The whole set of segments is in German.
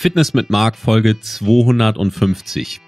Fitness mit Mark Folge 250.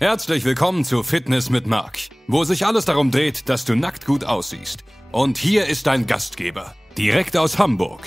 Herzlich willkommen zu Fitness mit Mark, wo sich alles darum dreht, dass du nackt gut aussiehst. Und hier ist dein Gastgeber, direkt aus Hamburg.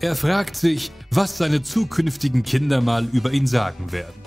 Er fragt sich, was seine zukünftigen Kinder mal über ihn sagen werden.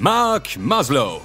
Mark Maslow.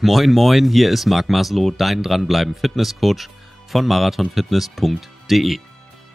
Moin moin, hier ist Mark Maslow, dein dranbleiben Fitnesscoach von marathonfitness.de.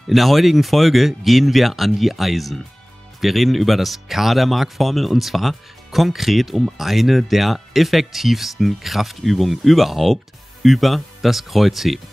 In der heutigen Folge gehen wir an die Eisen. Wir reden über das K der Mark-Formel und zwar konkret um eine der effektivsten Kraftübungen überhaupt, über das Kreuzheben.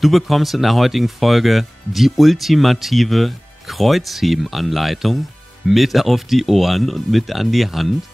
Du bekommst in der heutigen Folge die ultimative Kreuzheben-Anleitung mit auf die Ohren und mit an die Hand.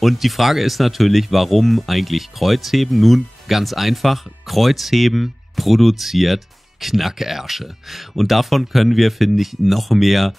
Und die Frage ist natürlich, warum eigentlich Kreuzheben? Nun, ganz einfach, Kreuzheben produziert Knackärsche. Und davon können wir, finde ich, noch mehr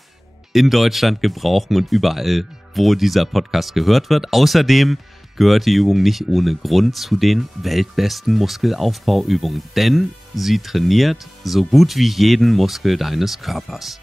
in Deutschland gebrauchen und überall, wo dieser Podcast gehört wird. Außerdem gehört die Übung nicht ohne Grund zu den weltbesten Muskelaufbauübungen, denn sie trainiert so gut wie jeden Muskel deines Körpers.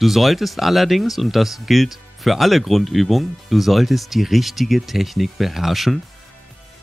Du solltest allerdings, und das gilt für alle Grundübungen, du solltest die richtige Technik beherrschen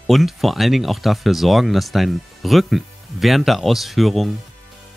und vor allen Dingen auch dafür sorgen, dass dein Rücken während der Ausführung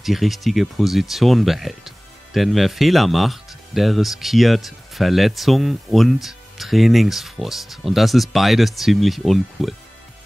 die richtige Position behält. Denn wer Fehler macht, der riskiert Verletzungen und Trainingsfrust. Und das ist beides ziemlich uncool.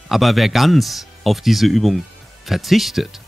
Aber wer ganz auf diese Übung verzichtet,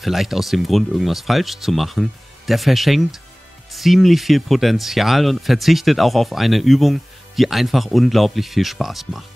vielleicht aus dem Grund irgendwas falsch zu machen, der verschenkt ziemlich viel Potenzial und verzichtet auch auf eine Übung, die einfach unglaublich viel Spaß macht.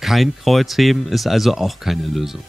Kein Kreuzheben ist also auch keine Lösung.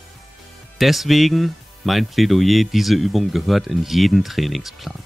Deswegen mein Plädoyer, diese Übung gehört in jeden Trainingsplan.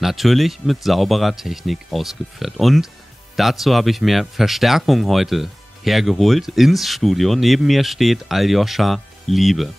Natürlich mit sauberer Technik ausgeführt. Und dazu habe ich mir Verstärkung heute hergeholt ins Studio. Neben mir steht Aljoscha Liebe.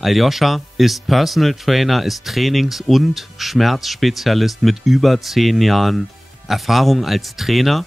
Aljoscha ist Personal Trainer, ist Trainings- und Schmerzspezialist mit über zehn Jahren Erfahrung als Trainer.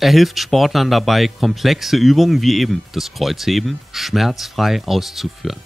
Er hilft Sportlern dabei, komplexe Übungen wie eben das Kreuzheben schmerzfrei auszuführen.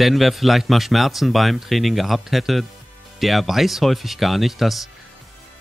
Denn wer vielleicht mal Schmerzen beim Training gehabt hätte, der weiß häufig gar nicht, dass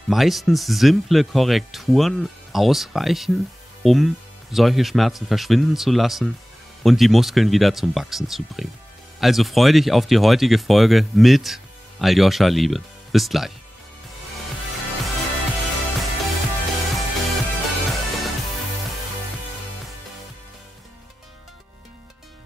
meistens simple Korrekturen ausreichen, um solche Schmerzen verschwinden zu lassen und die Muskeln wieder zum Wachsen zu bringen. Also freu dich auf die heutige Folge mit Aljoscha Liebe. Bis gleich.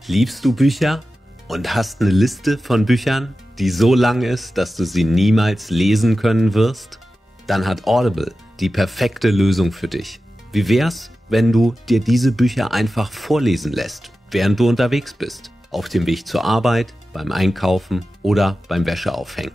Liebst du Bücher und hast eine Liste von Büchern, die so lang ist, dass du sie niemals lesen können wirst? Dann hat Audible die perfekte Lösung für dich. Wie wär's, wenn du dir diese Bücher einfach vorlesen lässt, während du unterwegs bist? auf dem Weg zur Arbeit, beim Einkaufen oder beim Wäscheaufhängen.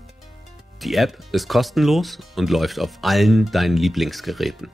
Die App ist kostenlos und läuft auf allen deinen Lieblingsgeräten.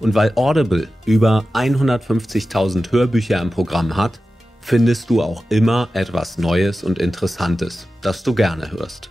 Und weil Audible über 150.000 Hörbücher im Programm hat, findest du auch immer etwas Neues und Interessantes, das du gerne hörst.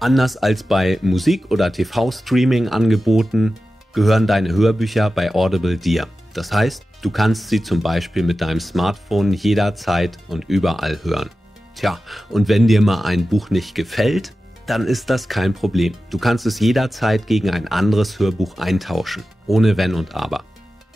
Anders als bei Musik- oder TV-Streaming-Angeboten gehören deine Hörbücher bei Audible dir. Das heißt, du kannst sie zum Beispiel mit deinem Smartphone jederzeit und überall hören. Tja, und wenn dir mal ein Buch nicht gefällt, dann ist das kein Problem. Du kannst es jederzeit gegen ein anderes Hörbuch eintauschen, ohne Wenn und Aber.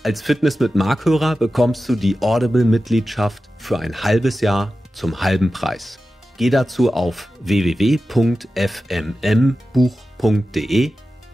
Als Fitness mit Markhörer bekommst du die Audible-Mitgliedschaft für ein halbes Jahr zum halben Preis. Geh dazu auf www.fmmbuch.de,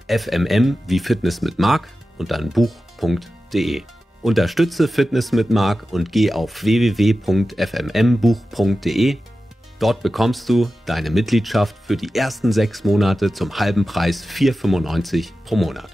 FMM wie Fitness mit Mark und dann buch.de. Unterstütze Fitness mit Marc und geh auf www.fmmbuch.de. Dort bekommst du deine Mitgliedschaft für die ersten sechs Monate zum halben Preis 4,95 pro Monat.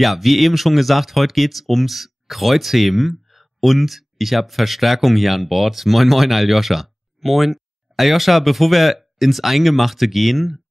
Ja, wie eben schon gesagt, heute geht's ums Kreuzheben und ich habe Verstärkung hier an Bord. Moin, moin, Aljoscha. Moin. Aljoscha, bevor wir ins Eingemachte gehen,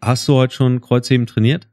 hast du heute schon Kreuzheben trainiert?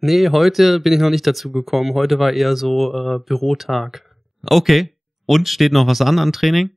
Nee, heute bin ich noch nicht dazu gekommen. Heute war eher so äh, Bürotag. Okay. Und steht noch was an an Training?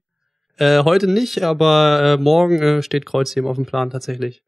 Äh, heute nicht, aber äh, morgen äh, steht Kreuzheben auf dem Plan tatsächlich.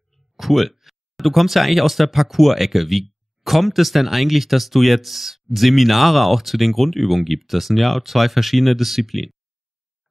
Cool. Du kommst ja eigentlich aus der Parcours-Ecke. Wie kommt es denn eigentlich, dass du jetzt Seminare auch zu den Grundübungen gibst? Das sind ja zwei verschiedene Disziplinen.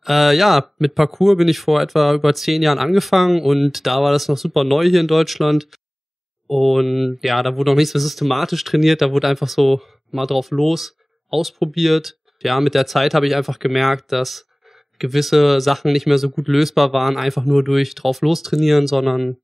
Äh, ja, mit Parkour bin ich vor etwa über zehn Jahren angefangen und da war das noch super neu hier in Deutschland. Und ja, da wurde noch nicht so systematisch trainiert, da wurde einfach so mal drauf los ausprobiert. Ja, mit der Zeit habe ich einfach gemerkt, dass gewisse Sachen nicht mehr so gut lösbar waren, einfach nur durch drauf los trainieren, sondern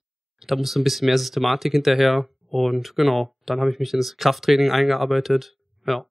da musste ein bisschen mehr Systematik hinterher. Und genau, dann habe ich mich ins Krafttraining eingearbeitet. Ja.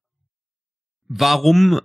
Warum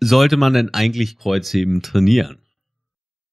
sollte man denn eigentlich Kreuzheben trainieren?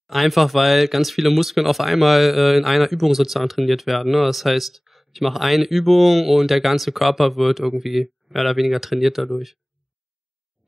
Einfach weil ganz viele Muskeln auf einmal äh, in einer Übung sozusagen trainiert werden. Ne? Das heißt, ich mache eine Übung und der ganze Körper wird irgendwie mehr oder weniger trainiert dadurch.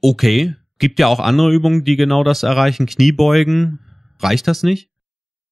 Okay. Gibt ja auch andere Übungen, die genau das erreichen. Kniebeugen. Reicht das nicht?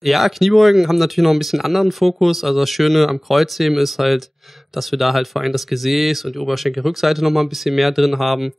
Ja, Kniebeugen haben natürlich noch ein bisschen anderen Fokus. Also das Schöne am Kreuzheben ist halt, dass wir da halt vor allem das Gesäß und die Oberschenkelrückseite noch mal ein bisschen mehr drin haben.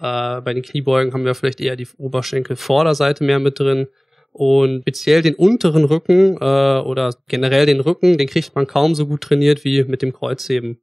Äh, bei den Kniebeugen haben wir vielleicht eher die Oberschenkelvorderseite mehr mit drin. Und speziell den unteren Rücken äh, oder generell den Rücken, den kriegt man kaum so gut trainiert wie mit dem Kreuzheben.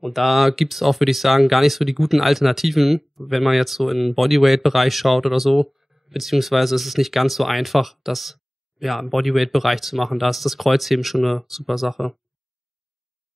Und da gibt's auch, würde ich sagen, gar nicht so die guten Alternativen, wenn man jetzt so in den Bodyweight-Bereich schaut oder so. Beziehungsweise ist es nicht ganz so einfach, das ja im Bodyweight-Bereich zu machen. Da ist das Kreuzheben schon eine super Sache.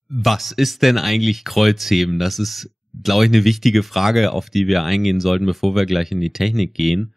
Was ist denn eigentlich Kreuzheben? Das ist, glaube ich, eine wichtige Frage, auf die wir eingehen sollten, bevor wir gleich in die Technik gehen.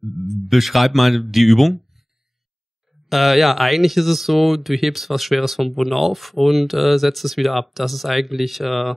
Beschreib mal die Übung. Äh, ja, eigentlich ist es so, du hebst was Schweres vom Boden auf und äh, setzt es wieder ab. Das ist eigentlich äh,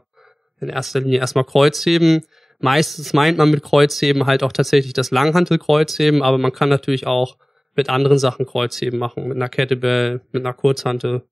in erster Linie erstmal Kreuzheben. Meistens meint man mit Kreuzheben halt auch tatsächlich das Langhantel-Kreuzheben, aber man kann natürlich auch mit anderen Sachen Kreuzheben machen, mit einer Kettlebell, mit einer Kurzhantel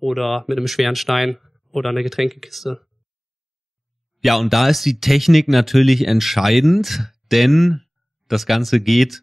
oder mit einem schweren Stein oder einer Getränkekiste. Ja, und da ist die Technik natürlich entscheidend, denn das Ganze geht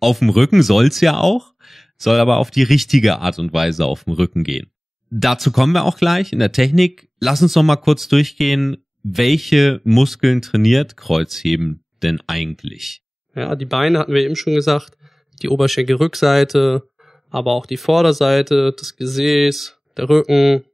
auf dem Rücken, soll's ja auch, soll aber auf die richtige Art und Weise auf dem Rücken gehen. Dazu kommen wir auch gleich in der Technik. Lass uns noch mal kurz durchgehen, welche Muskeln trainiert Kreuzheben denn eigentlich? Ja, die Beine hatten wir eben schon gesagt, die Oberschenkelrückseite, aber auch die Vorderseite, das Gesäß, der Rücken,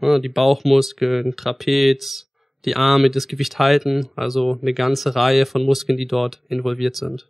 die Bauchmuskeln, Trapez, die Arme, das Gewicht halten, also eine ganze Reihe von Muskeln, die dort involviert sind.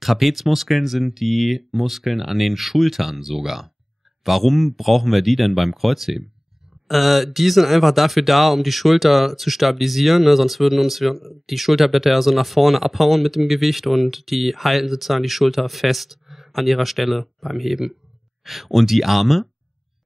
Trapezmuskeln sind die Muskeln an den Schultern sogar. Warum brauchen wir die denn beim Kreuzheben? Äh, die sind einfach dafür da, um die Schulter zu stabilisieren. Ne? Sonst würden uns die Schulterblätter ja so nach vorne abhauen mit dem Gewicht und die halten sozusagen die Schulter fest an ihrer Stelle beim Heben. Und die Arme?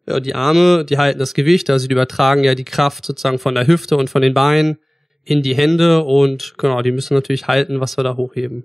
Ja, die Arme, die halten das Gewicht, also die übertragen ja die Kraft sozusagen von der Hüfte und von den Beinen in die Hände und genau, die müssen natürlich halten, was wir da hochheben.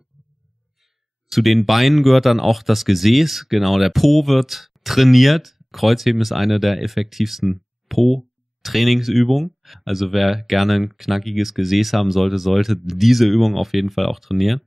Zu den Beinen gehört dann auch das Gesäß, genau, der Po wird trainiert. Kreuzheben ist eine der effektivsten Po-Trainingsübungen. Also wer gerne ein knackiges Gesäß haben sollte, sollte diese Übung auf jeden Fall auch trainieren.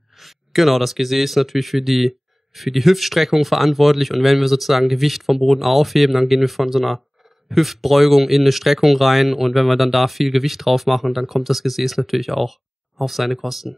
Genau, das Gesäß ist natürlich für die, für die Hüftstreckung verantwortlich und wenn wir sozusagen Gewicht vom Boden aufheben, dann gehen wir von so einer Hüftbeugung in eine Streckung rein und wenn wir dann da viel Gewicht drauf machen, dann kommt das Gesäß natürlich auch auf seine Kosten.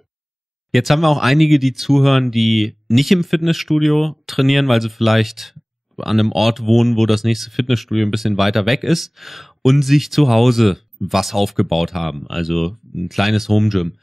Jetzt haben wir auch einige, die zuhören, die nicht im Fitnessstudio trainieren, weil sie vielleicht an einem Ort wohnen, wo das nächste Fitnessstudio ein bisschen weiter weg ist und sich zu Hause was aufgebaut haben, also ein kleines Home Gym.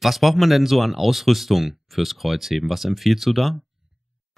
Was braucht man denn so an Ausrüstung fürs Kreuzheben? Was empfiehlst du da?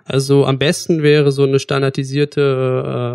Also am besten wäre so eine standardisierte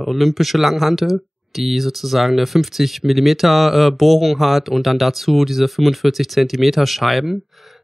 äh, olympische Langhantel, die sozusagen eine 50 Millimeter äh, Bohrung hat und dann dazu diese 45 Zentimeter Scheiben.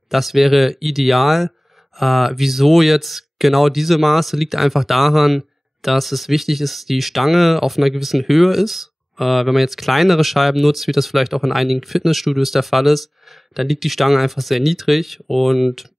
Das wäre ideal. Äh, wieso jetzt genau diese Maße liegt einfach daran, dass es wichtig ist, die Stange auf einer gewissen Höhe ist. Äh, wenn man jetzt kleinere Scheiben nutzt, wie das vielleicht auch in einigen Fitnessstudios der Fall ist, dann liegt die Stange einfach sehr niedrig und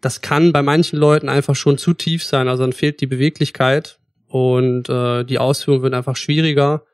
das kann bei manchen Leuten einfach schon zu tief sein. Also dann fehlt die Beweglichkeit und äh, die Ausführung wird einfach schwieriger.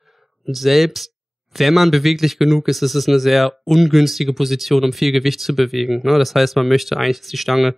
Und selbst wenn man beweglich genug ist, ist es eine sehr ungünstige Position, um viel Gewicht zu bewegen. Ne? Das heißt, man möchte eigentlich, dass die Stange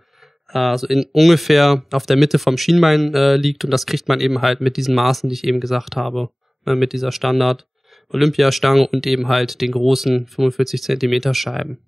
äh, so in ungefähr auf der Mitte vom Schienbein äh, liegt und das kriegt man eben halt mit diesen Maßen, die ich eben gesagt habe, ne? mit dieser Standard Olympiastange und eben halt den großen 45 Zentimeter Scheiben.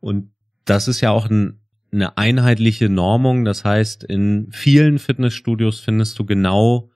Und das ist ja auch ein, eine einheitliche Normung. Das heißt, in vielen Fitnessstudios findest du genau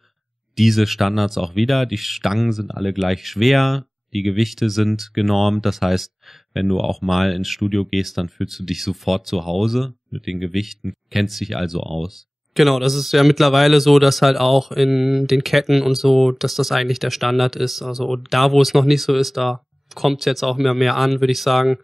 diese Standards auch wieder. Die Stangen sind alle gleich schwer. Die Gewichte sind genormt. Das heißt, wenn du auch mal ins Studio gehst, dann fühlst du dich sofort zu Hause mit den Gewichten, kennst dich also aus. Genau, das ist ja mittlerweile so, dass halt auch in den Ketten und so, dass das eigentlich der Standard ist. Also da, wo es noch nicht so ist, da kommt es jetzt auch mehr mehr an, würde ich sagen,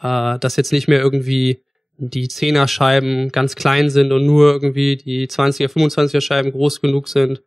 äh, dass jetzt nicht mehr irgendwie die Zehner-Scheiben ganz klein sind und nur irgendwie die 20er, 25er Scheiben groß genug sind,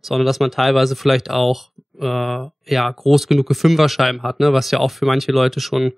sondern dass man teilweise vielleicht auch äh, ja groß genug Fünfer-Scheiben hat, ne, was ja auch für manche Leute schon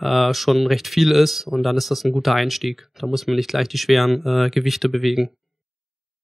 äh, schon recht viel ist und dann ist das ein guter Einstieg. Da muss man nicht gleich die schweren äh, Gewichte bewegen.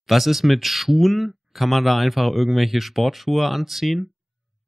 Was ist mit Schuhen? Kann man da einfach irgendwelche Sportschuhe anziehen?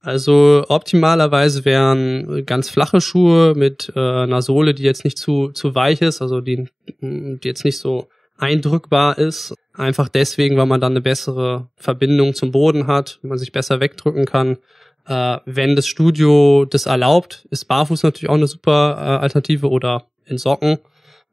Also optimalerweise wären ganz flache Schuhe mit äh, einer Sohle, die jetzt nicht zu, zu weich ist, also die, die jetzt nicht so eindrückbar ist. Einfach deswegen, weil man dann eine bessere Verbindung zum Boden hat, man sich besser wegdrücken kann. Äh, wenn das Studio das erlaubt, ist Barfuß natürlich auch eine super äh, Alternative oder in Socken.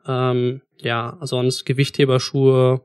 Ähm, ja, sonst Gewichtheberschuhe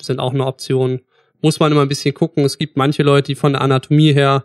sind auch eine Option. Muss man immer ein bisschen gucken. Es gibt manche Leute, die von der Anatomie her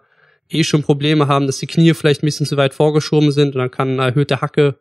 eh schon Probleme haben, dass die Knie vielleicht ein bisschen zu weit vorgeschoben sind und dann kann eine erhöhte Hacke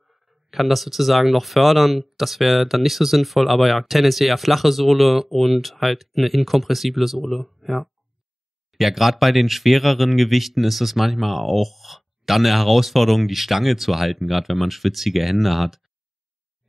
kann das sozusagen noch fördern. Das wäre dann nicht so sinnvoll, aber ja, tendenziell eher flache Sohle und halt eine inkompressible Sohle, ja. Ja, gerade bei den schwereren Gewichten ist es manchmal auch dann eine Herausforderung, die Stange zu halten, gerade wenn man schwitzige Hände hat.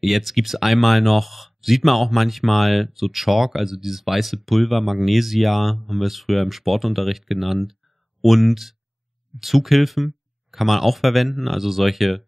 Jetzt gibt's einmal noch, sieht man auch manchmal so Chalk, also dieses weiße Pulver, Magnesia, haben wir es früher im Sportunterricht genannt. Und Zughilfen kann man auch verwenden, also solche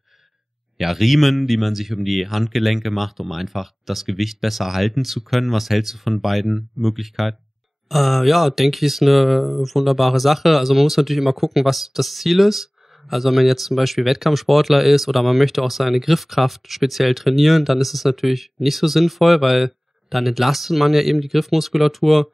ja, Riemen, die man sich um die Handgelenke macht, um einfach das Gewicht besser halten zu können. Was hältst du von beiden Möglichkeiten? Äh, ja, denke ich, ist eine wunderbare Sache. Also man muss natürlich immer gucken, was das Ziel ist. Also wenn man jetzt zum Beispiel Wettkampfsportler ist oder man möchte auch seine Griffkraft speziell trainieren, dann ist es natürlich nicht so sinnvoll, weil dann entlastet man ja eben die Griffmuskulatur.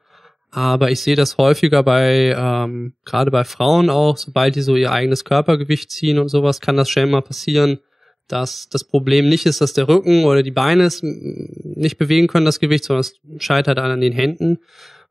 Aber ich sehe das häufiger bei, ähm, gerade bei Frauen auch, sobald die so ihr eigenes Körpergewicht ziehen und sowas, kann das schnell mal passieren, dass das Problem nicht ist, dass der Rücken oder die Beine es nicht bewegen können, das Gewicht, sondern es scheitert an den Händen.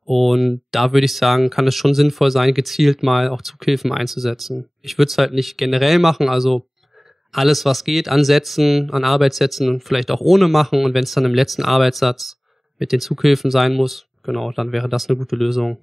Und da würde ich sagen, kann es schon sinnvoll sein, gezielt mal auch Zughilfen einzusetzen. Ich würde es halt nicht generell machen, also alles, was geht, ansetzen, an Arbeitssätzen und vielleicht auch ohne machen. Und wenn es dann im letzten Arbeitssatz mit den Zughilfen sein muss, genau, dann wäre das eine gute Lösung.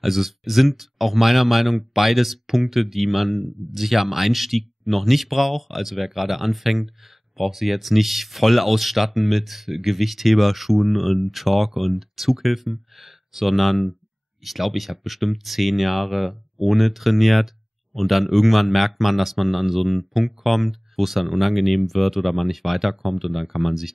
Also es sind auch meiner Meinung beides Punkte, die man sicher am Einstieg noch nicht braucht. Also wer gerade anfängt, braucht sie jetzt nicht voll ausstatten mit Gewichtheberschuhen und Chalk und Zughilfen, sondern ich glaube, ich habe bestimmt zehn Jahre ohne trainiert und dann irgendwann merkt man, dass man an so einen Punkt kommt, wo es dann unangenehm wird oder man nicht weiterkommt und dann kann man sich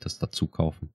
das dazu kaufen.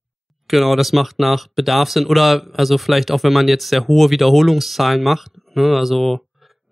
Genau, das macht nach Bedarf Sinn. Oder also vielleicht auch, wenn man jetzt sehr hohe Wiederholungszahlen macht. Ne? Also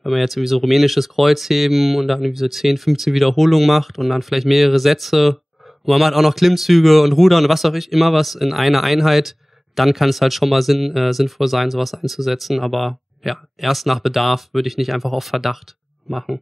wenn man jetzt irgendwie so rumänisches Kreuzheben und dann irgendwie so 10, 15 Wiederholungen macht und dann vielleicht mehrere Sätze. Und man macht auch noch Klimmzüge und Rudern und was auch immer was in einer Einheit, dann kann es halt schon mal sinn, äh, sinnvoll sein, sowas einzusetzen. Aber ja, erst nach Bedarf würde ich nicht einfach auf Verdacht machen.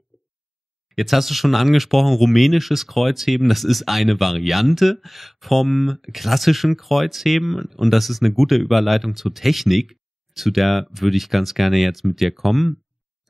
Jetzt hast du schon angesprochen, rumänisches Kreuzheben, das ist eine Variante vom klassischen Kreuzheben und das ist eine gute Überleitung zur Technik, zu der würde ich ganz gerne jetzt mit dir kommen.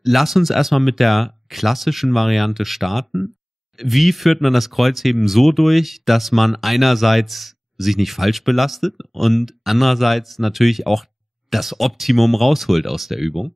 Lass uns erstmal mit der klassischen Variante starten. Wie führt man das Kreuzheben so durch, dass man einerseits sich nicht falsch belastet und andererseits natürlich auch das Optimum rausholt aus der Übung?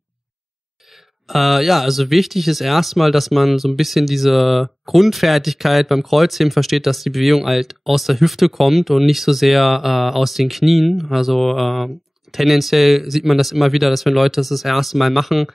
Äh, ja, also wichtig ist erstmal, dass man so ein bisschen diese Grundfertigkeit beim Kreuzheben versteht, dass die Bewegung halt aus der Hüfte kommt und nicht so sehr äh, aus den Knien. Also äh, tendenziell sieht man das immer wieder, dass wenn Leute das das erste Mal machen,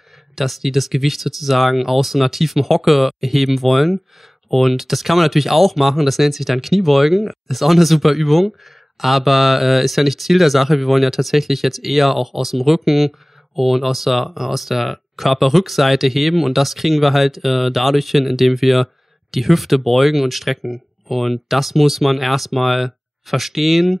dass die das Gewicht sozusagen aus so einer tiefen Hocke heben wollen. Und das kann man natürlich auch machen, das nennt sich dann Kniebeugen. Das ist auch eine super Übung. Aber äh, ist ja nicht Ziel der Sache. Wir wollen ja tatsächlich jetzt eher auch aus dem Rücken und aus der, aus der Körperrückseite heben und das kriegen wir halt äh, dadurch hin, indem wir die Hüfte beugen und strecken. Und das muss man erstmal verstehen.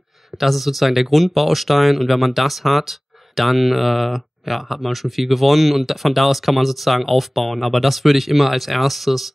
Das ist sozusagen der Grundbaustein und wenn man das hat, dann äh, ja, hat man schon viel gewonnen und von da aus kann man sozusagen aufbauen. Aber das würde ich immer als erstes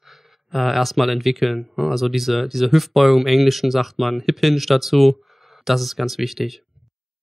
äh, erstmal entwickeln. Also diese, diese Hüftbeugung im Englischen sagt man Hip Hinge dazu. Das ist ganz wichtig.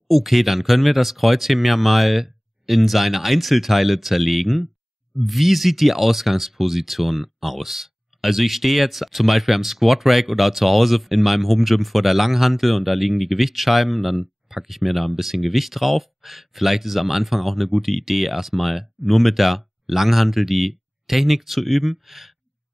Okay, dann können wir das Kreuzheben ja mal in seine Einzelteile zerlegen. Wie sieht die Ausgangsposition aus? Also ich stehe jetzt zum Beispiel am Squat Rack oder zu Hause in meinem Home Gym vor der Langhantel und da liegen die Gewichtsscheiben, dann packe ich mir da ein bisschen Gewicht drauf. Vielleicht ist es am Anfang auch eine gute Idee, erstmal nur mit der Langhantel die Technik zu üben.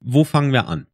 Wo fangen wir an?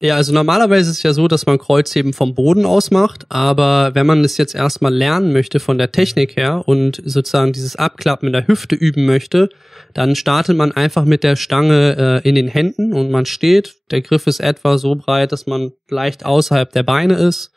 Ja, also normalerweise ist es ja so, dass man Kreuzheben vom Boden aus macht, aber wenn man es jetzt erstmal lernen möchte von der Technik her und sozusagen dieses Abklappen in der Hüfte üben möchte, dann startet man einfach mit der Stange äh, in den Händen und man steht. Der Griff ist etwa so breit, dass man leicht außerhalb der Beine ist.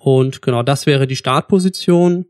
Und genau das wäre die Startposition.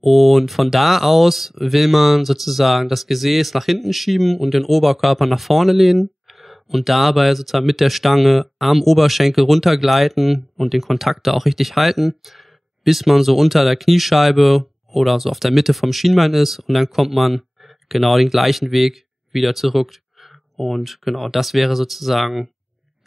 Und von da aus will man sozusagen das Gesäß nach hinten schieben und den Oberkörper nach vorne lehnen und dabei sozusagen mit der Stange am Oberschenkel runtergleiten und den Kontakt da auch richtig halten, bis man so unter der Kniescheibe oder so auf der Mitte vom Schienbein ist und dann kommt man genau den gleichen Weg wieder zurück. Und genau das wäre sozusagen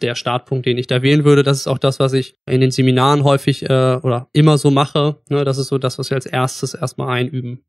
der Startpunkt, den ich da wählen würde. Das ist auch das, was ich in den Seminaren häufig äh, oder immer so mache. Ne, das ist so das, was wir als erstes erstmal einüben.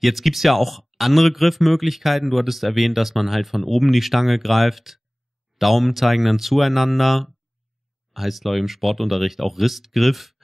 Jetzt gibt's ja auch andere Griffmöglichkeiten. Du hattest erwähnt, dass man halt von oben die Stange greift. Daumen zeigen dann zueinander. Heißt, glaube ich, im Sportunterricht auch Ristgriff.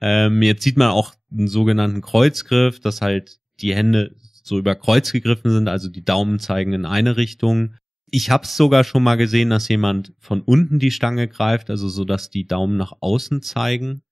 Ähm, jetzt sieht man auch einen sogenannten Kreuzgriff, dass halt die Hände so über Kreuz gegriffen sind, also die Daumen zeigen in eine Richtung. Ich habe es sogar schon mal gesehen, dass jemand von unten die Stange greift, also so, dass die Daumen nach außen zeigen.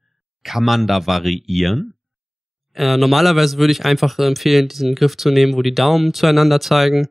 Kann man da variieren? Äh, normalerweise würde ich einfach empfehlen, diesen Griff zu nehmen, wo die Daumen zueinander zeigen.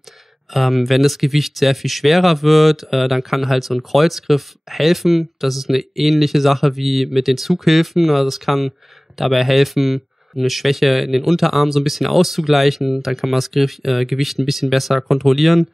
Ähm, wenn das Gewicht sehr viel schwerer wird, äh, dann kann halt so ein Kreuzgriff helfen. Das ist eine ähnliche Sache wie mit den Zughilfen. Also es kann dabei helfen, eine Schwäche in den Unterarm so ein bisschen auszugleichen. Dann kann man das Griff, äh, Gewicht ein bisschen besser kontrollieren.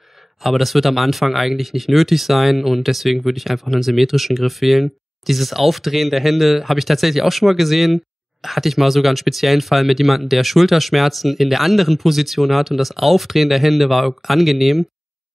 Aber das wird am Anfang eigentlich nicht nötig sein und deswegen würde ich einfach einen symmetrischen Griff wählen. Dieses Aufdrehen der Hände habe ich tatsächlich auch schon mal gesehen hatte ich mal sogar einen speziellen Fall mit jemandem, der Schulterschmerzen in der anderen Position hat und das Aufdrehen der Hände war angenehm.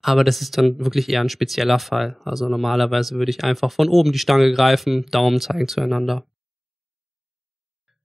Aber das ist dann wirklich eher ein spezieller Fall. Also normalerweise würde ich einfach von oben die Stange greifen, Daumen zeigen zueinander.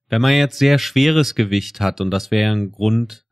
Wenn man jetzt sehr schweres Gewicht hat, und das wäre ein Grund,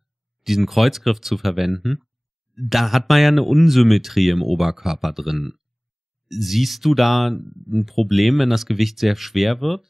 diesen Kreuzgriff zu verwenden, da hat man ja eine Unsymmetrie im Oberkörper drin. Siehst du da ein Problem, wenn das Gewicht sehr schwer wird?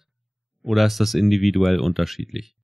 Oder ist das individuell unterschiedlich?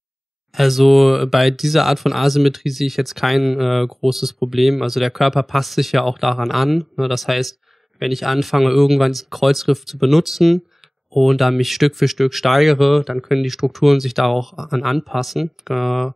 Also bei dieser Art von Asymmetrie sehe ich jetzt kein äh, großes Problem. Also der Körper passt sich ja auch daran an. Ne? Das heißt, wenn ich anfange, irgendwann diesen Kreuzgriff zu benutzen und dann mich Stück für Stück steigere, dann können die Strukturen sich da auch an anpassen. Äh,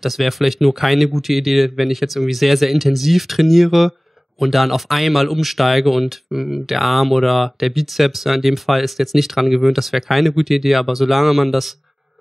das wäre vielleicht nur keine gute Idee, wenn ich jetzt irgendwie sehr, sehr intensiv trainiere und dann auf einmal umsteige und hm, der Arm oder der Bizeps in dem Fall ist jetzt nicht dran gewöhnt, das wäre keine gute Idee, aber solange man das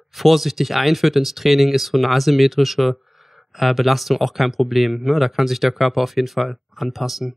vorsichtig einführt ins Training, ist so eine asymmetrische äh, Belastung auch kein Problem. Ne? Da kann sich der Körper auf jeden Fall anpassen.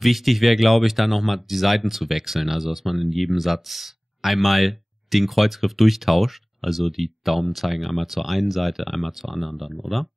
Wichtig wäre, glaube ich, da nochmal die Seiten zu wechseln, also dass man in jedem Satz einmal den Kreuzgriff durchtauscht, also die Daumen zeigen einmal zur einen Seite, einmal zur anderen dann, oder?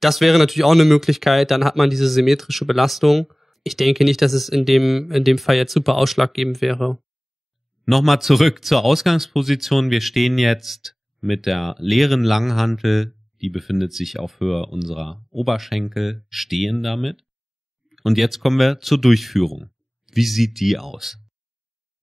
Das wäre natürlich auch eine Möglichkeit, dann hat man diese symmetrische Belastung. Ich denke nicht, dass es in dem, in dem Fall jetzt super ausschlaggebend wäre. Nochmal zurück zur Ausgangsposition. Wir stehen jetzt mit der leeren Langhantel, die befindet sich auf Höhe unserer Oberschenkel, stehen damit. Und jetzt kommen wir zur Durchführung. Wie sieht die aus?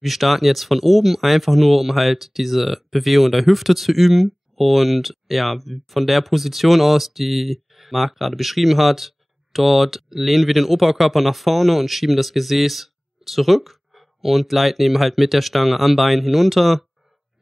Wir starten jetzt von oben einfach nur, um halt diese Bewegung der Hüfte zu üben. Und ja, von der Position aus, die Marc gerade beschrieben hat. Dort lehnen wir den Oberkörper nach vorne und schieben das Gesäß zurück und gleiten eben halt mit der Stange am Bein hinunter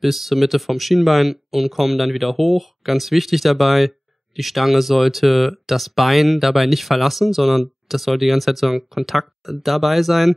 bis zur Mitte vom Schienbein und kommen dann wieder hoch. Ganz wichtig dabei, die Stange sollte das Bein dabei nicht verlassen, sondern das soll die ganze Zeit so ein Kontakt dabei sein.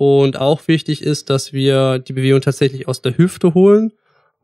Und auch wichtig ist, dass wir die Bewegung tatsächlich aus der Hüfte holen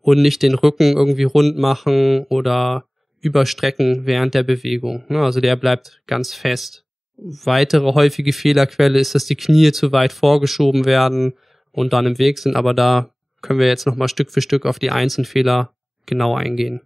und nicht den Rücken irgendwie rund machen oder überstrecken während der Bewegung. Ne? Also der bleibt ganz fest. Weitere häufige Fehlerquelle ist, dass die Knie zu weit vorgeschoben werden und dann im Weg sind, aber da können wir jetzt nochmal Stück für Stück auf die einzelnen Fehler genau eingehen.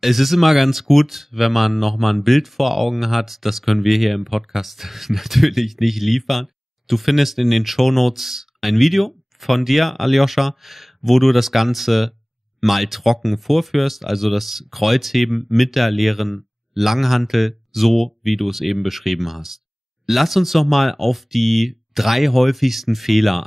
Es ist immer ganz gut, wenn man nochmal ein Bild vor Augen hat. Das können wir hier im Podcast natürlich nicht liefern. Du findest in den Show Notes ein Video von dir, Aljoscha, wo du das Ganze mal trocken vorführst, also das Kreuzheben mit der leeren Langhantel, so wie du es eben beschrieben hast. Lass uns doch mal auf die drei häufigsten Fehler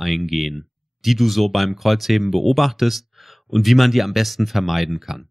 eingehen, die du so beim Kreuzheben beobachtest und wie man die am besten vermeiden kann.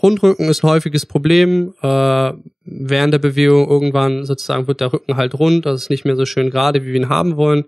Rundrücken ist ein häufiges Problem. Äh, während der Bewegung irgendwann sozusagen wird der Rücken halt rund, das ist nicht mehr so schön gerade, wie wir ihn haben wollen.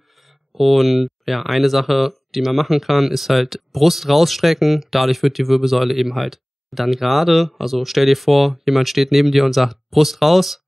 Und ja, eine Sache, die man machen kann, ist halt Brust rausstrecken. Dadurch wird die Wirbelsäule eben halt dann gerade. Also stell dir vor, jemand steht neben dir und sagt Brust raus.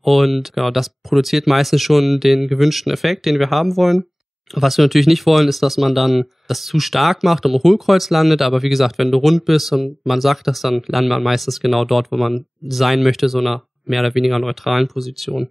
Und genau, das produziert meistens schon den gewünschten Effekt, den wir haben wollen. Was wir natürlich nicht wollen, ist, dass man dann das zu stark macht und im Hohlkreuz landet. Aber wie gesagt, wenn du rund bist und man sagt das, dann landet man meistens genau dort, wo man sein möchte, so einer mehr oder weniger neutralen Position.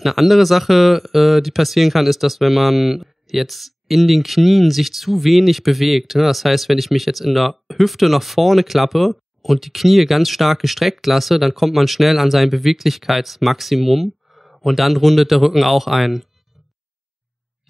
Eine andere Sache, äh, die passieren kann, ist, dass wenn man jetzt in den Knien sich zu wenig bewegt, ne, das heißt, wenn ich mich jetzt in der Hüfte nach vorne klappe und die Knie ganz stark gestreckt lasse, dann kommt man schnell an sein Beweglichkeitsmaximum und dann rundet der Rücken auch ein.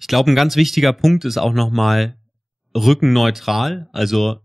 Ich glaube, ein ganz wichtiger Punkt ist auch nochmal rückenneutral. Also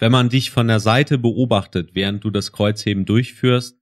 wenn man dich von der Seite beobachtet, während du das Kreuzheben durchführst,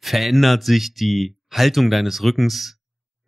verändert sich die Haltung deines Rückens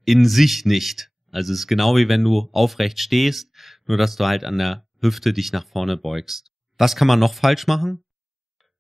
in sich nicht. Also es ist genau wie wenn du aufrecht stehst, nur dass du halt an der Hüfte dich nach vorne beugst. Was kann man noch falsch machen?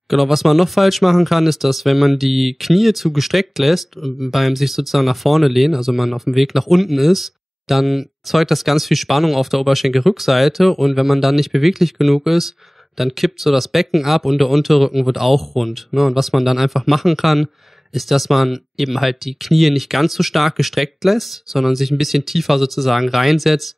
Genau, was man noch falsch machen kann, ist, dass wenn man die Knie zu gestreckt lässt, beim sich sozusagen nach vorne lehnen, also man auf dem Weg nach unten ist, dann zeugt das ganz viel Spannung auf der Oberschenkelrückseite und wenn man dann nicht beweglich genug ist, dann kippt so das Becken ab und der Unterrücken wird auch rund. Ne? Und was man dann einfach machen kann, ist, dass man eben halt die Knie nicht ganz so stark gestreckt lässt, sondern sich ein bisschen tiefer sozusagen reinsetzt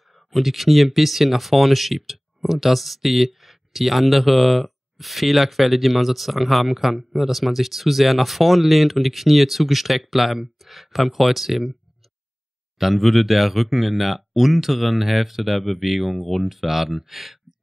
und die Knie ein bisschen nach vorne schiebt. Und das ist die, die andere Fehlerquelle, die man sozusagen haben kann, ne, dass man sich zu sehr nach vorne lehnt und die Knie zu gestreckt bleiben beim Kreuzheben. Dann würde der Rücken in der unteren Hälfte der Bewegung rund werden.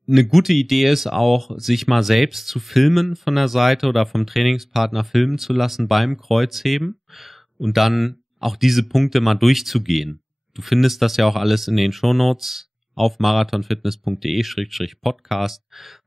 Eine gute Idee ist auch, sich mal selbst zu filmen von der Seite oder vom Trainingspartner filmen zu lassen beim Kreuzheben und dann auch diese Punkte mal durchzugehen. Du findest das ja auch alles in den Shownotes auf marathonfitness.de-podcast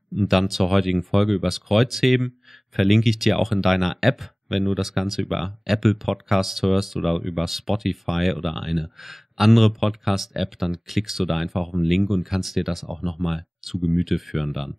und dann zur heutigen Folge übers Kreuzheben verlinke ich dir auch in deiner App, wenn du das Ganze über Apple Podcasts hörst oder über Spotify oder eine andere Podcast-App, dann klickst du da einfach auf den Link und kannst dir das auch nochmal zu Gemüte führen dann.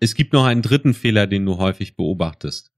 Es gibt noch einen dritten Fehler, den du häufig beobachtest.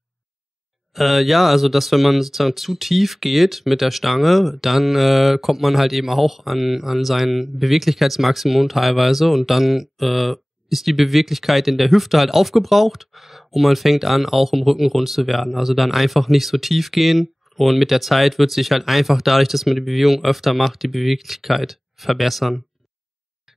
Äh, ja, also dass wenn man sozusagen zu tief geht mit der Stange, dann äh, kommt man halt eben auch an, an sein Beweglichkeitsmaximum teilweise und dann äh, ist die Beweglichkeit in der Hüfte halt aufgebraucht und man fängt an, auch im Rücken rund zu werden. Also dann einfach nicht so tief gehen und mit der Zeit wird sich halt einfach dadurch, dass man die Bewegung öfter macht, die Beweglichkeit verbessern.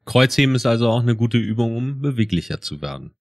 Kreuzheben ist also auch eine gute Übung, um beweglicher zu werden.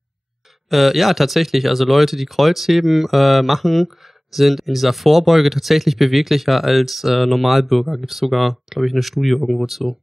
Äh, ja, tatsächlich. Also Leute, die Kreuzheben äh, machen, sind in dieser Vorbeuge tatsächlich beweglicher als äh, Normalbürger. Gibt es sogar, glaube ich, eine Studie irgendwo zu.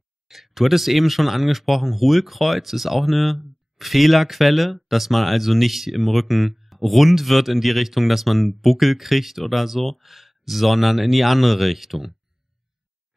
Du hattest eben schon angesprochen, Hohlkreuz ist auch eine Fehlerquelle, dass man also nicht im Rücken rund wird in die Richtung, dass man Buckel kriegt oder so, sondern in die andere Richtung.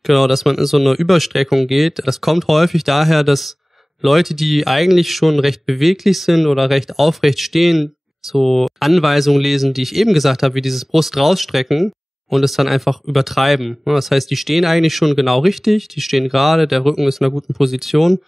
Genau, dass man in so eine Überstreckung geht. Das kommt häufig daher, dass Leute, die eigentlich schon recht beweglich sind oder recht aufrecht stehen, so Anweisungen lesen, die ich eben gesagt habe, wie dieses Brust rausstrecken und es dann einfach übertreiben. Das heißt, die stehen eigentlich schon genau richtig, die stehen gerade, der Rücken ist in einer guten Position.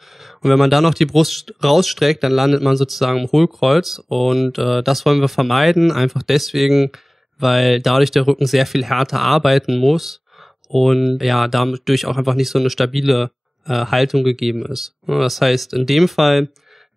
Und wenn man dann noch die Brust rausstreckt, dann landet man sozusagen im Hohlkreuz. Und äh, das wollen wir vermeiden, einfach deswegen, weil dadurch der Rücken sehr viel härter arbeiten muss und ja, dadurch auch einfach nicht so eine stabile äh, Haltung gegeben ist. Das heißt, in dem Fall,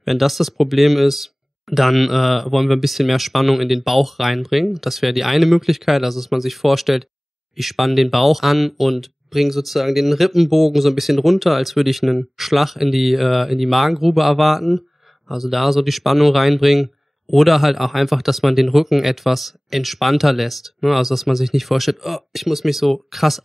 wenn das das Problem ist, dann äh, wollen wir ein bisschen mehr Spannung in den Bauch reinbringen. Das wäre die eine Möglichkeit, also dass man sich vorstellt, ich spanne den Bauch an und bringe sozusagen den Rippenbogen so ein bisschen runter, als würde ich einen Schlag in die, äh, in die Magengrube erwarten. Also da so die Spannung reinbringen. Oder halt auch einfach, dass man den Rücken etwas entspannter lässt. Ne? Also dass man sich nicht vorstellt, oh, ich muss mich so krass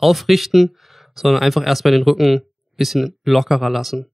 aufrichten, sondern einfach erstmal den Rücken bisschen lockerer lassen.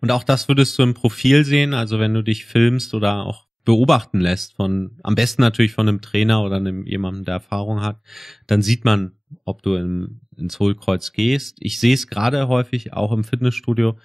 Und auch das würdest du im Profil sehen, also wenn du dich filmst oder auch beobachten lässt von, am besten natürlich von einem Trainer oder einem jemandem, der Erfahrung hat, dann sieht man, ob du im, ins Hohlkreuz gehst. Ich sehe es gerade häufig auch im Fitnessstudio,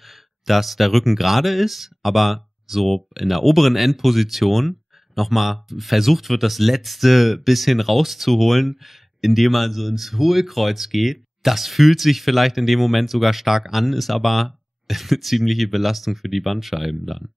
dass der Rücken gerade ist, aber so in der oberen Endposition nochmal versucht wird, das letzte bisschen rauszuholen, indem man so ins Hohlkreuz geht. Das fühlt sich vielleicht in dem Moment sogar stark an, ist aber eine ziemliche Belastung für die Bandscheiben dann.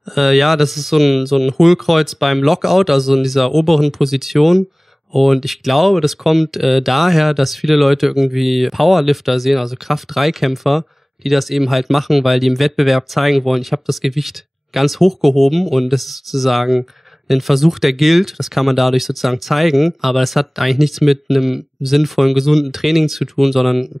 Äh, ja, das ist so ein, so ein Hohlkreuz beim Lockout, also in dieser oberen Position. Und ich glaube, das kommt äh, daher, dass viele Leute irgendwie Powerlifter sehen, also Kraft-3-Kämpfer, die das eben halt machen, weil die im Wettbewerb zeigen wollen, ich habe das Gewicht ganz hochgehoben und das ist sozusagen ein Versuch, der gilt. Das kann man dadurch sozusagen zeigen. Aber es hat eigentlich nichts mit einem sinnvollen, gesunden Training zu tun, sondern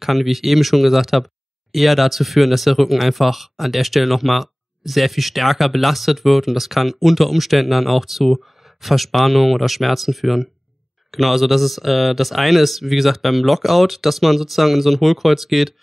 kann, wie ich eben schon gesagt habe, eher dazu führen, dass der Rücken einfach an der Stelle nochmal sehr viel stärker belastet wird und das kann unter Umständen dann auch zu Verspannung oder Schmerzen führen. Genau, also das ist äh, das eine ist, wie gesagt, beim Lockout, dass man sozusagen in so ein Hohlkreuz geht,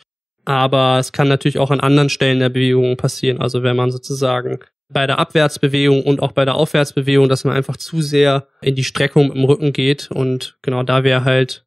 aber es kann natürlich auch an anderen Stellen der Bewegung passieren. Also wenn man sozusagen bei der Abwärtsbewegung und auch bei der Aufwärtsbewegung, dass man einfach zu sehr in die Streckung im Rücken geht und genau da wäre halt,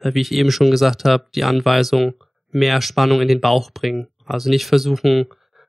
äh, wie ich eben schon gesagt habe, die Anweisung, mehr Spannung in den Bauch bringen. Also nicht versuchen,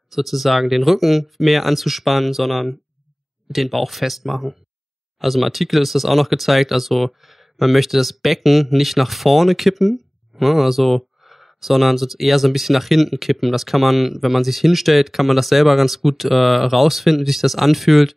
sozusagen den Rücken mehr anzuspannen, sondern den Bauch festmachen. Also im Artikel ist das auch noch gezeigt, also man möchte das Becken nicht nach vorne kippen, ne, also sondern eher so ein bisschen nach hinten kippen. Das kann man, wenn man sich hinstellt, kann man das selber ganz gut äh, rausfinden, wie sich das anfühlt.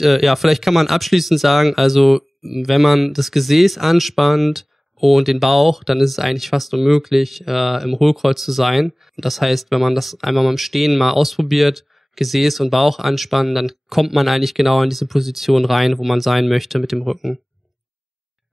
Äh, ja, vielleicht kann man abschließend sagen, also wenn man das Gesäß anspannt, und den Bauch, dann ist es eigentlich fast unmöglich, äh, im Hohlkreuz zu sein. Das heißt, wenn man das einmal beim Stehen mal ausprobiert, Gesäß und Bauch anspannen, dann kommt man eigentlich genau in diese Position rein, wo man sein möchte mit dem Rücken.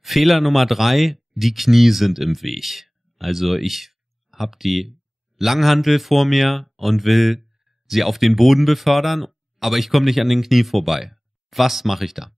Fehler Nummer drei, die Knie sind im Weg. Also ich habe die Langhantel vor mir und will sie auf den Boden befördern, aber ich komme nicht an den Knie vorbei. Was mache ich da?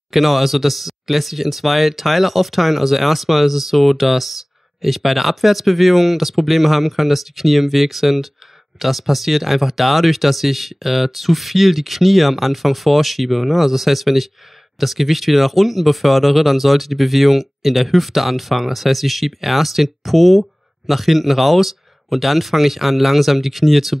Genau, also das lässt sich in zwei Teile aufteilen. Also erstmal ist es so, dass ich bei der Abwärtsbewegung das Problem haben kann, dass die Knie im Weg sind. Das passiert einfach dadurch, dass ich äh, zu viel die Knie am Anfang vorschiebe. Ne? Also das heißt, wenn ich das Gewicht wieder nach unten befördere, dann sollte die Bewegung in der Hüfte anfangen. Das heißt, ich schiebe erst den Po nach hinten raus und dann fange ich an, langsam die Knie zu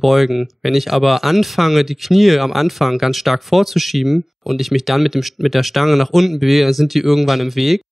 beugen. Wenn ich aber anfange, die Knie am Anfang ganz stark vorzuschieben und ich mich dann mit, dem, mit der Stange nach unten bewege, dann sind die irgendwann im Weg.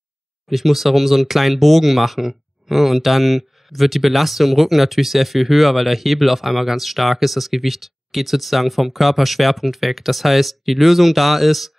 Ich muss darum so einen kleinen Bogen machen. Und dann wird die Belastung im Rücken natürlich sehr viel höher, weil der Hebel auf einmal ganz stark ist. Das Gewicht geht sozusagen vom Körperschwerpunkt weg. Das heißt, die Lösung da ist,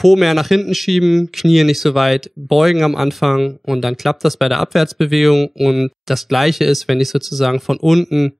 Po mehr nach hinten schieben, Knie nicht so weit beugen am Anfang und dann klappt das bei der Abwärtsbewegung und das gleiche ist, wenn ich sozusagen von unten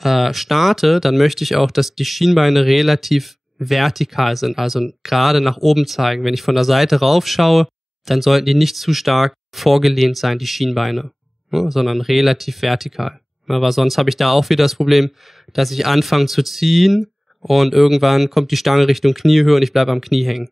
äh, starte, dann möchte ich auch, dass die Schienbeine relativ vertikal sind, also gerade nach oben zeigen. Wenn ich von der Seite raufschaue, dann sollten die nicht zu stark vorgelehnt sein, die Schienbeine, ne, sondern relativ vertikal. Aber sonst habe ich da auch wieder das Problem, dass ich anfange zu ziehen und irgendwann kommt die Stange Richtung Kniehöhe und ich bleibe am Knie hängen.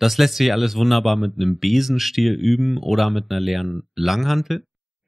Das lässt sich alles wunderbar mit einem Besenstiel üben oder mit einer leeren Langhantel.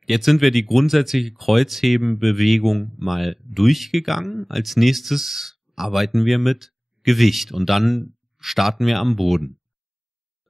Jetzt sind wir die grundsätzliche Kreuzhebenbewegung mal durchgegangen. Als nächstes arbeiten wir mit Gewicht und dann starten wir am Boden.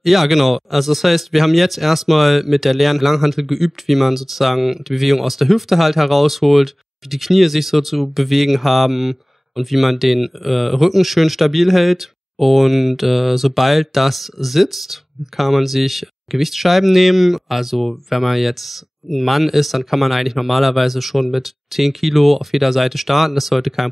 Ja, genau. Also das heißt, wir haben jetzt erstmal mit der leeren Langhantel geübt, wie man sozusagen die Bewegung aus der Hüfte halt herausholt, wie die Knie sich so zu bewegen haben und wie man den äh, Rücken schön stabil hält. Und äh, sobald das sitzt, kann man sich Gewichtsscheiben nehmen. Also wenn man jetzt ein Mann ist, dann kann man eigentlich normalerweise schon mit 10 Kilo auf jeder Seite starten. Das sollte kein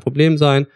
Problem sein.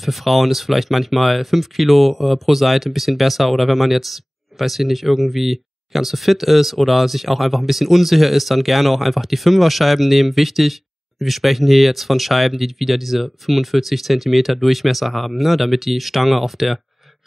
Für Frauen ist vielleicht manchmal 5 Kilo äh, pro Seite ein bisschen besser. Oder wenn man jetzt, weiß ich nicht, irgendwie ganz so fit ist oder sich auch einfach ein bisschen unsicher ist, dann gerne auch einfach die Fünfer-Scheiben nehmen. Wichtig, wir sprechen hier jetzt von Scheiben, die wieder diese 45 Zentimeter Durchmesser haben, ne, damit die Stange auf der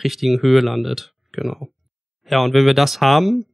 richtigen Höhe landet. Genau. Ja, und wenn wir das haben,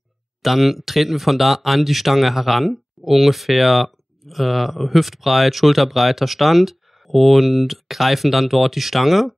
dann treten wir von da an die Stange heran, ungefähr äh, hüftbreit, schulterbreiter Stand und greifen dann dort die Stange,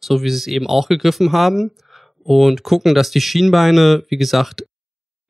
so wie sie es eben auch gegriffen haben und gucken, dass die Schienbeine, wie gesagt,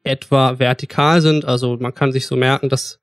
etwa vertikal sind. Also man kann sich so merken, dass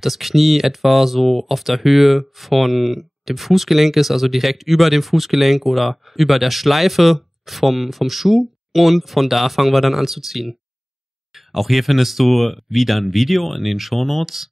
das Knie etwa so auf der Höhe von dem Fußgelenk ist, also direkt über dem Fußgelenk oder über der Schleife vom, vom Schuh und von da fangen wir dann an zu ziehen. Auch hier findest du wieder ein Video in den Show Notes.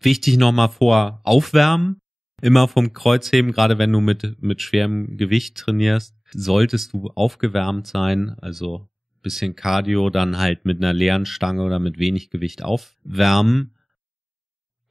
Wichtig nochmal vor Aufwärmen. Immer vom Kreuzheben, gerade wenn du mit, mit schwerem Gewicht trainierst, solltest du aufgewärmt sein. Also bisschen Cardio, dann halt mit einer leeren Stange oder mit wenig Gewicht aufwärmen.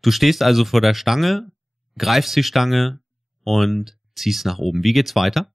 Du stehst also vor der Stange, greifst die Stange und ziehst nach oben. Wie geht's weiter?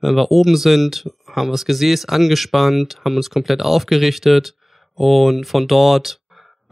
Wenn wir oben sind, haben wir das Gesäß angespannt, haben uns komplett aufgerichtet und von dort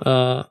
äh,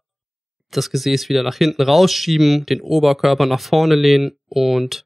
das Gesäß wieder nach hinten rausschieben, den Oberkörper nach vorne lehnen und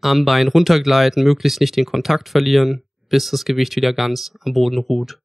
am Bein runtergleiten, möglichst nicht den Kontakt verlieren, bis das Gewicht wieder ganz am Boden ruht.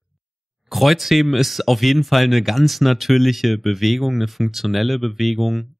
Kreuzheben ist auf jeden Fall eine ganz natürliche Bewegung, eine funktionelle Bewegung.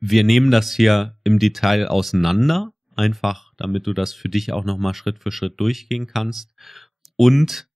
Wir nehmen das hier im Detail auseinander, einfach damit du das für dich auch nochmal Schritt für Schritt durchgehen kannst. Und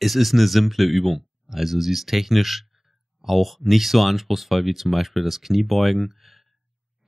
es ist eine simple Übung. Also sie ist technisch auch nicht so anspruchsvoll wie zum Beispiel das Kniebeugen.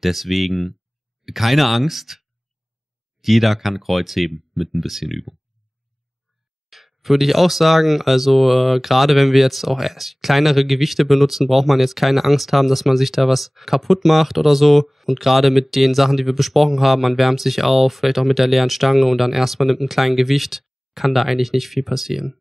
Deswegen keine Angst. Jeder kann Kreuzheben mit ein bisschen Übung würde ich auch sagen. Also äh, gerade wenn wir jetzt auch kleinere Gewichte benutzen, braucht man jetzt keine Angst haben, dass man sich da was kaputt macht oder so. Und gerade mit den Sachen, die wir besprochen haben, man wärmt sich auf, vielleicht auch mit der leeren Stange und dann erstmal mit einem kleinen Gewicht, kann da eigentlich nicht viel passieren.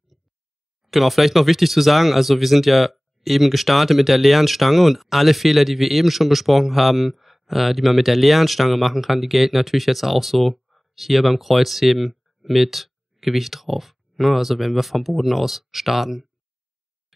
Genau, vielleicht noch wichtig zu sagen, also wir sind ja eben gestartet mit der leeren Stange und alle Fehler, die wir eben schon besprochen haben, äh, die man mit der leeren Stange machen kann, die gelten natürlich jetzt auch so hier beim Kreuzheben mit Gewicht drauf. Ne? Also wenn wir vom Boden aus starten.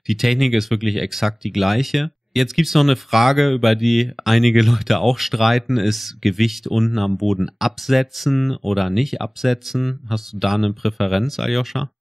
Die Technik ist wirklich exakt die gleiche. Jetzt gibt's noch eine Frage, über die einige Leute auch streiten, ist Gewicht unten am Boden absetzen oder nicht absetzen? Hast du da eine Präferenz, Aljoscha?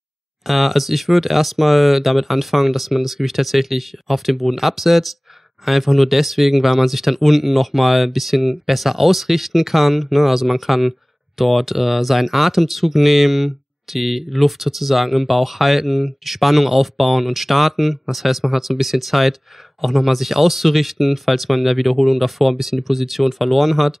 Äh, also ich würde erstmal damit anfangen, dass man das Gewicht tatsächlich auf dem Boden absetzt. Einfach nur deswegen, weil man sich dann unten nochmal ein bisschen besser ausrichten kann. Ne? Also man kann dort äh, seinen Atemzug nehmen, die Luft sozusagen im Bauch halten, die Spannung aufbauen und starten. Das heißt, man hat so ein bisschen Zeit, auch nochmal sich auszurichten, falls man in der Wiederholung davor ein bisschen die Position verloren hat.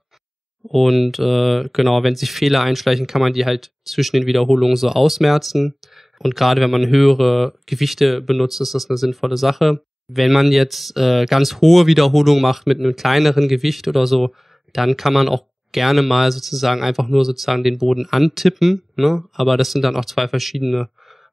Und äh, genau, wenn sich Fehler einschleichen, kann man die halt zwischen den Wiederholungen so ausmerzen. Und gerade wenn man höhere Gewichte benutzt, ist das eine sinnvolle Sache. Wenn man jetzt äh, ganz hohe Wiederholungen macht mit einem kleineren Gewicht oder so, dann kann man auch gerne mal sozusagen einfach nur sozusagen den Boden antippen. Ne? Aber das sind dann auch zwei verschiedene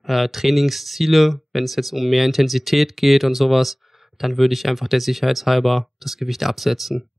äh, Trainingsziele. Wenn es jetzt um mehr Intensität geht und sowas, dann würde ich einfach der Sicherheitshalber das Gewicht absetzen.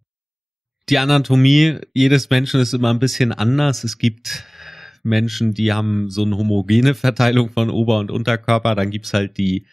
Die Anatomie jedes Menschen ist immer ein bisschen anders. Es gibt Menschen, die haben so eine homogene Verteilung von Ober- und Unterkörper. Dann gibt's halt die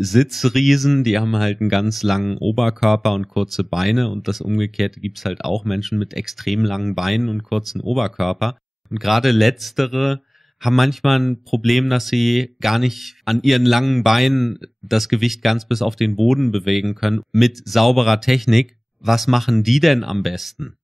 Sitzriesen, die haben halt einen ganz langen Oberkörper und kurze Beine und das umgekehrte gibt's halt auch Menschen mit extrem langen Beinen und kurzen Oberkörper. Und gerade letztere haben manchmal ein Problem, dass sie gar nicht an ihren langen Beinen das Gewicht ganz bis auf den Boden bewegen können mit sauberer Technik. Was machen die denn am besten?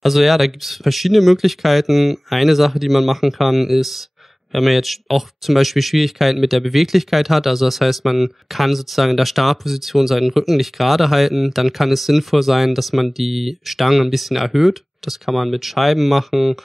Also ja, da gibt's verschiedene Möglichkeiten. Eine Sache, die man machen kann, ist wenn man jetzt auch zum Beispiel Schwierigkeiten mit der Beweglichkeit hat, also das heißt, man kann sozusagen in der Startposition seinen Rücken nicht gerade halten, dann kann es sinnvoll sein, dass man die Stangen ein bisschen erhöht. Das kann man mit Scheiben machen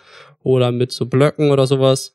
oder mit so Blöcken oder sowas.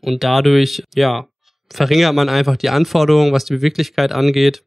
Und dadurch, ja, verringert man einfach die Anforderungen, was die Beweglichkeit angeht.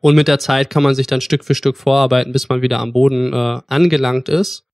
Und mit der Zeit kann man sich dann Stück für Stück vorarbeiten, bis man wieder am Boden äh, angelangt ist.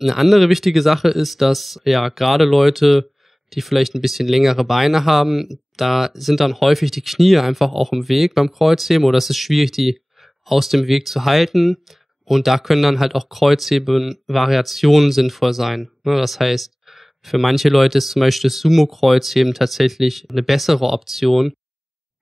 Eine andere wichtige Sache ist, dass ja gerade Leute, die vielleicht ein bisschen längere Beine haben, da sind dann häufig die Knie einfach auch im Weg beim Kreuzheben oder es ist schwierig, die aus dem Weg zu halten. Und da können dann halt auch Kreuzheben-Variationen sinnvoll sein. Ne, das heißt, für manche Leute ist zum Beispiel das Sumo-Kreuzheben tatsächlich eine bessere Option.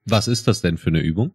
Was ist das denn für eine Übung?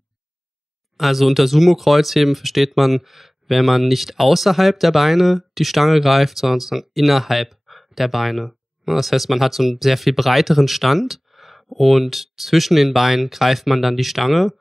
Also unter Sumo-Kreuzheben versteht man, wenn man nicht außerhalb der Beine die Stange greift, sondern sozusagen innerhalb der Beine. Das heißt, man hat so einen sehr viel breiteren Stand und zwischen den Beinen greift man dann die Stange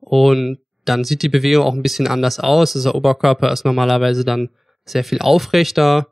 und dann sieht die Bewegung auch ein bisschen anders aus. Der Oberkörper ist normalerweise dann sehr viel aufrechter.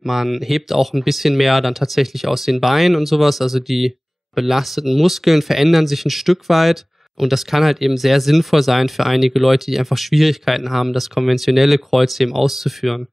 Man hebt auch ein bisschen mehr dann tatsächlich aus den Beinen und sowas. Also die belasteten Muskeln verändern sich ein Stück weit. Und das kann halt eben sehr sinnvoll sein für einige Leute, die einfach Schwierigkeiten haben, das konventionelle Kreuzheben auszuführen.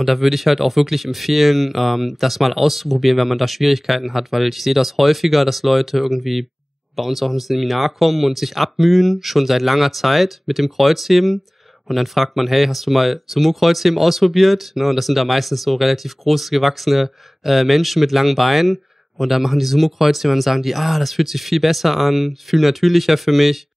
Und da würde ich halt auch wirklich empfehlen, ähm, das mal auszuprobieren, wenn man da Schwierigkeiten hat, weil ich sehe das häufiger, dass Leute irgendwie bei uns auch im Seminar kommen und sich abmühen, schon seit langer Zeit mit dem Kreuzheben. Und dann fragt man, hey, hast du mal Sumo-Kreuzheben ausprobiert? Ne, und das sind da meistens so relativ groß gewachsene äh, Menschen mit langen Beinen. Und dann machen die Sumo-Kreuzheben und sagen die, ah, das fühlt sich viel besser an, viel natürlicher für mich.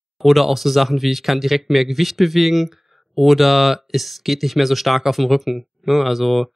Oder auch so Sachen wie, ich kann direkt mehr Gewicht bewegen oder es geht nicht mehr so stark auf dem Rücken. Ne? Also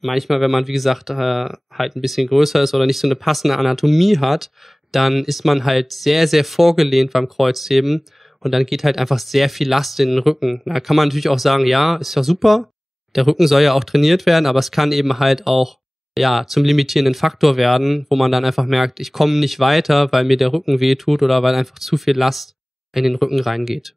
manchmal, wenn man, wie gesagt, äh, halt ein bisschen größer ist oder nicht so eine passende Anatomie hat, dann ist man halt sehr, sehr vorgelehnt beim Kreuzheben und dann geht halt einfach sehr viel Last in den Rücken. Da kann man natürlich auch sagen, ja, ist ja super. Der Rücken soll ja auch trainiert werden, aber es kann eben halt auch ja zum limitierenden Faktor werden, wo man dann einfach merkt, ich komme nicht weiter, weil mir der Rücken wehtut oder weil einfach zu viel Last in den Rücken reingeht.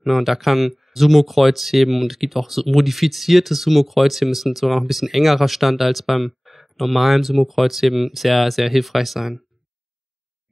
Ne, und da kann Sumo-Kreuzheben und es gibt auch so modifiziertes Sumo-Kreuzheben, ist sogar noch ein bisschen engerer Stand als beim normalen Sumo-Kreuzheben, sehr, sehr hilfreich sein.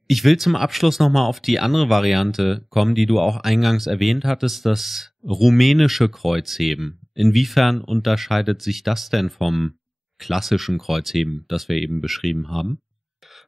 Ich will zum Abschluss nochmal auf die andere Variante kommen, die du auch eingangs erwähnt hattest, das rumänische Kreuzheben. Inwiefern unterscheidet sich das denn vom klassischen Kreuzheben, das wir eben beschrieben haben?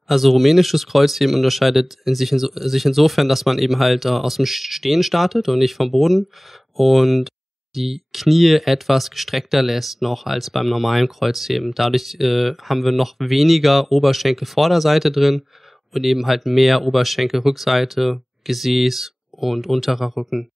Also rumänisches Kreuzheben unterscheidet in sich, inso, sich insofern, dass man eben halt äh, aus dem Stehen startet und nicht vom Boden und die Knie etwas gestreckter lässt noch als beim normalen Kreuzheben. Dadurch äh, haben wir noch weniger Oberschenkelvorderseite drin und eben halt mehr Oberschenkelrückseite, Gesäß und unterer Rücken.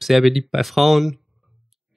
Sehr beliebt bei Frauen,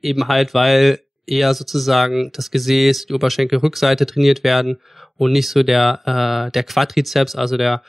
eben halt, weil eher sozusagen das Gesäß, die Oberschenkelrückseite trainiert werden und nicht so der äh, der Quadrizeps, also der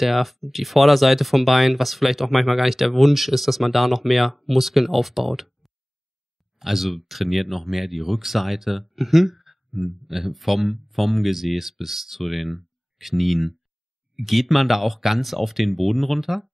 der die Vorderseite vom Bein, was vielleicht auch manchmal gar nicht der Wunsch ist, dass man da noch mehr Muskeln aufbaut. Also trainiert noch mehr die Rückseite mhm. Äh, vom vom Gesäß bis zu den Knien. Geht man da auch ganz auf den Boden runter?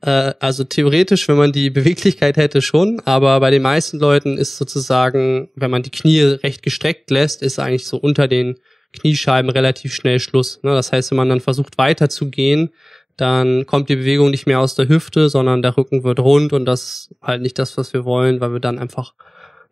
Äh, also theoretisch, wenn man die Beweglichkeit hätte, schon, aber bei den meisten Leuten ist sozusagen, wenn man die Knie recht gestreckt lässt, ist eigentlich so unter den Kniescheiben relativ schnell Schluss. Ne? Das heißt, wenn man dann versucht weiter zu gehen, dann kommt die Bewegung nicht mehr aus der Hüfte, sondern der Rücken wird rund und das ist halt nicht das, was wir wollen, weil wir dann einfach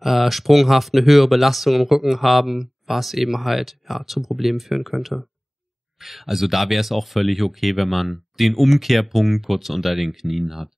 äh, sprunghaft eine höhere Belastung im Rücken haben, was eben halt ja zu Problemen führen könnte. Also da wäre es auch völlig okay, wenn man den Umkehrpunkt kurz unter den Knien hat.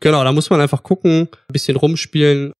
Genau, da muss man einfach gucken, ein bisschen rumspielen,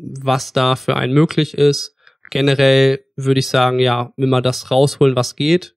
was da für einen möglich ist. Generell würde ich sagen, ja, immer das rausholen, was geht.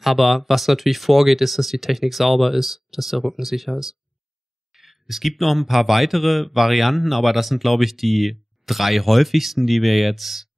Aber was natürlich vorgeht, ist, dass die Technik sauber ist, dass der Rücken sicher ist. Es gibt noch ein paar weitere Varianten, aber das sind, glaube ich, die drei häufigsten, die wir jetzt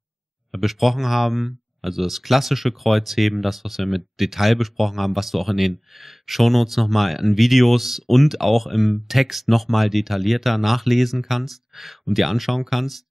besprochen haben. Also das klassische Kreuzheben, das, was wir mit Detail besprochen haben, was du auch in den Shownotes nochmal an Videos und auch im Text nochmal detaillierter nachlesen kannst und dir anschauen kannst.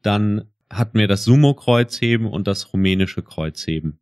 Dann hatten wir das Sumo-Kreuzheben und das rumänische Kreuzheben.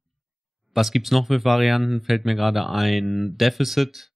Was gibt's noch für Varianten? Fällt mir gerade ein Deficit,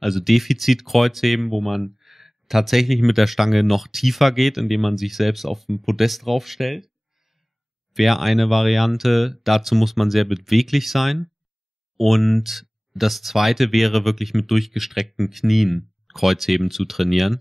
also Defizit-Kreuzheben, wo man tatsächlich mit der Stange noch tiefer geht, indem man sich selbst auf den Podest draufstellt wäre eine Variante. Dazu muss man sehr beweglich sein. Und das zweite wäre wirklich mit durchgestreckten Knien Kreuzheben zu trainieren.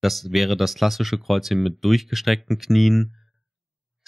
Das wäre das klassische Kreuzheben mit durchgestreckten Knien.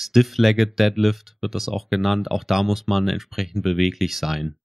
Stiff-Legged Deadlift wird das auch genannt. Auch da muss man entsprechend beweglich sein.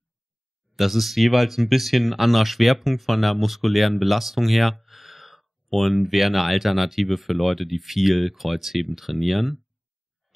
Das ist jeweils ein bisschen ein anderer Schwerpunkt von der muskulären Belastung her und wäre eine Alternative für Leute, die viel Kreuzheben trainieren.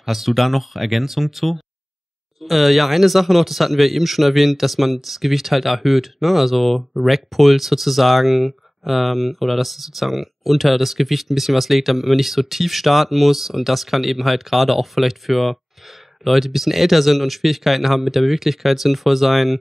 Hast du da noch Ergänzung zu? Äh, ja, eine Sache noch, das hatten wir eben schon erwähnt, dass man das Gewicht halt erhöht. Ne? Also Rack Pull sozusagen ähm, oder dass es sozusagen unter das Gewicht ein bisschen was legt, damit man nicht so tief starten muss. Und das kann eben halt gerade auch vielleicht für Leute, die ein bisschen älter sind und Schwierigkeiten haben mit der Beweglichkeit sinnvoll sein.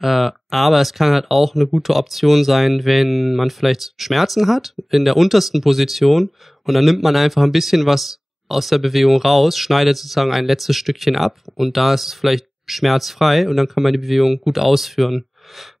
Äh, aber es kann halt auch eine gute Option sein, wenn man vielleicht Schmerzen hat in der untersten Position und dann nimmt man einfach ein bisschen was aus der Bewegung raus, schneidet sozusagen ein letztes Stückchen ab und da ist es vielleicht schmerzfrei und dann kann man die Bewegung gut ausführen.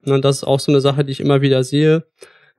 Und das ist auch so eine Sache, die ich immer wieder sehe,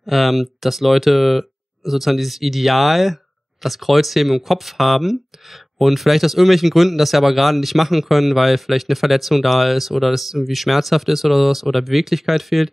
ähm, dass Leute sozusagen dieses Ideal, das Kreuzheben im Kopf haben und vielleicht aus irgendwelchen Gründen das ja aber gerade nicht machen können, weil vielleicht eine Verletzung da ist oder das irgendwie schmerzhaft ist oder sowas oder Beweglichkeit fehlt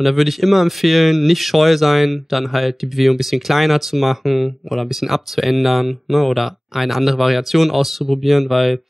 und da würde ich immer empfehlen, nicht scheu sein, dann halt die Bewegung ein bisschen kleiner zu machen oder ein bisschen abzuändern ne, oder eine andere Variation auszuprobieren, weil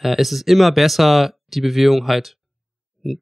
äh, es ist immer besser, die Bewegung halt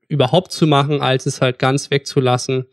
überhaupt zu machen, als es halt ganz wegzulassen.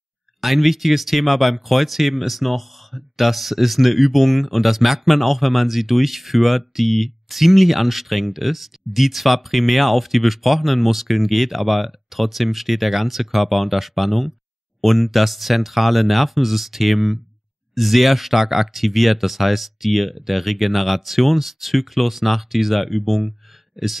Ein wichtiges Thema beim Kreuzheben ist noch, das ist eine Übung und das merkt man auch, wenn man sie durchführt, die ziemlich anstrengend ist, die zwar primär auf die besprochenen Muskeln geht, aber trotzdem steht der ganze Körper unter Spannung und das zentrale Nervensystem sehr stark aktiviert. Das heißt, die, der Regenerationszyklus nach dieser Übung ist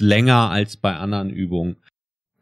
länger als bei anderen Übungen.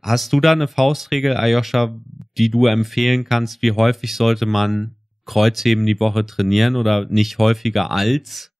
Hast du da eine Faustregel, Ayosha, die du empfehlen kannst? Wie häufig sollte man Kreuzheben die Woche trainieren oder nicht häufiger als?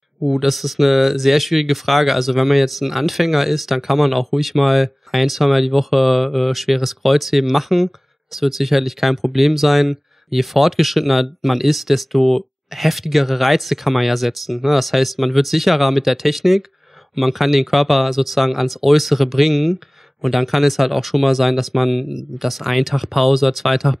Uh, das ist eine sehr schwierige Frage. Also wenn man jetzt ein Anfänger ist, dann kann man auch ruhig mal ein, zweimal die Woche äh, schweres Kreuzheben machen. Das wird sicherlich kein Problem sein. Je fortgeschrittener man ist, desto heftigere Reize kann man ja setzen. Ne? Das heißt, man wird sicherer mit der Technik und man kann den Körper sozusagen ans Äußere bringen. Und dann kann es halt auch schon mal sein, dass man das ein Tag Pause, zwei Tag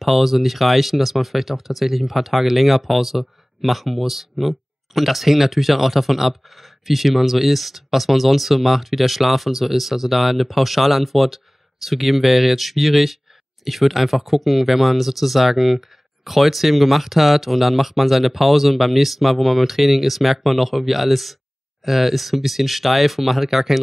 Pause nicht reichen, dass man vielleicht auch tatsächlich ein paar Tage länger Pause machen muss. Ne? Und das hängt natürlich dann auch davon ab, wie viel man so isst, was man sonst so macht, wie der Schlaf und so ist. Also da eine Pauschalantwort zu geben wäre jetzt schwierig. Ich würde einfach gucken, wenn man sozusagen Kreuzheben gemacht hat und dann macht man seine Pause und beim nächsten Mal, wo man beim Training ist, merkt man noch irgendwie alles äh, ist so ein bisschen steif und man hat gar keine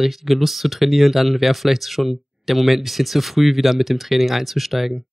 richtige Lust zu trainieren, dann wäre vielleicht schon der Moment ein bisschen zu früh, wieder mit dem Training einzusteigen.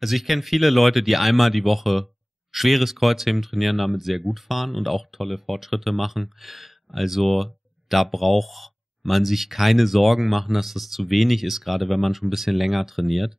Also ich kenne viele Leute, die einmal die Woche schweres Kreuzheben trainieren, damit sehr gut fahren und auch tolle Fortschritte machen. Also da braucht man sich keine Sorgen machen, dass das zu wenig ist, gerade wenn man schon ein bisschen länger trainiert.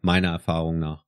Meiner Erfahrung nach.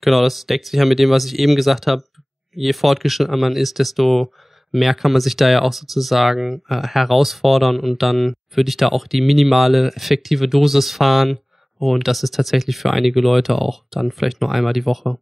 Genau, das deckt sich ja mit dem, was ich eben gesagt habe. Je fortgeschrittener man ist, desto mehr kann man sich da ja auch sozusagen äh, herausfordern und dann würde ich da auch die minimale effektive Dosis fahren und das ist tatsächlich für einige Leute auch dann vielleicht nur einmal die Woche.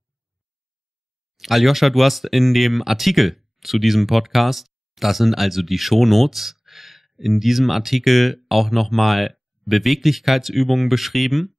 Aljoscha, du hast in dem Artikel zu diesem Podcast, das sind also die Shownotes, in diesem Artikel auch nochmal Beweglichkeitsübungen beschrieben.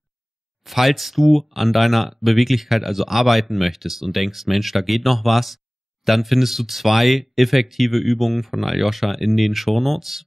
Falls du an deiner Beweglichkeit also arbeiten möchtest und denkst, Mensch, da geht noch was, dann findest du zwei effektive Übungen von Aljoscha in den Shownotes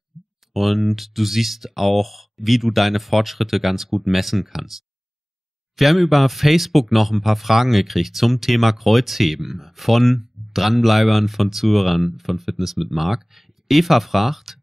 und du siehst auch, wie du deine Fortschritte ganz gut messen kannst. Wir haben über Facebook noch ein paar Fragen gekriegt zum Thema Kreuzheben von Dranbleibern, von Zuhörern von Fitness mit Mark. Eva fragt,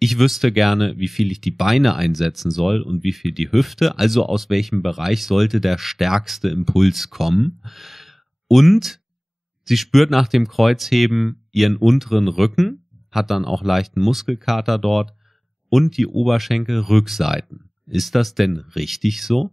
ich wüsste gerne, wie viel ich die Beine einsetzen soll und wie viel die Hüfte, also aus welchem Bereich sollte der stärkste Impuls kommen. Und sie spürt nach dem Kreuzheben ihren unteren Rücken, hat dann auch leichten Muskelkater dort und die Oberschenkelrückseiten. Ist das denn richtig so?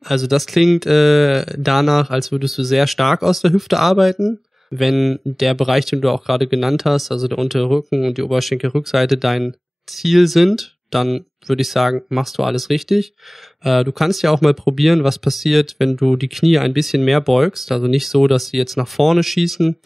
Also das klingt äh, danach, als würdest du sehr stark aus der Hüfte arbeiten. Wenn der Bereich, den du auch gerade genannt hast, also der untere Rücken und die Oberschenkelrückseite dein Ziel sind, dann würde ich sagen, machst du alles richtig. Äh, du kannst ja auch mal probieren, was passiert, wenn du die Knie ein bisschen mehr beugst. Also nicht so, dass sie jetzt nach vorne schießen,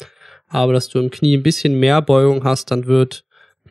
aber dass du im Knie ein bisschen mehr Beugung hast, dann wird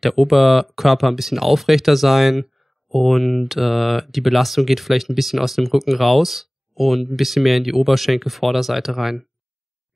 der Oberkörper ein bisschen aufrechter sein und äh, die Belastung geht vielleicht ein bisschen aus dem Rücken raus und ein bisschen mehr in die Oberschenkelvorderseite rein.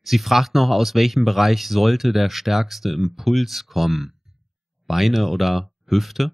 Sie fragt noch, aus welchem Bereich sollte der stärkste Impuls kommen? Beine oder Hüfte?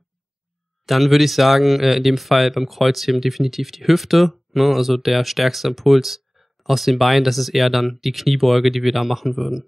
Dann würde ich sagen, äh, in dem Fall beim Kreuzheben definitiv die Hüfte. Ne? Also der stärkste Impuls aus den Beinen, das ist eher dann die Kniebeuge, die wir da machen würden.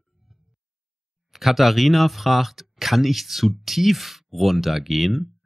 Katharina fragt, kann ich zu tief runtergehen?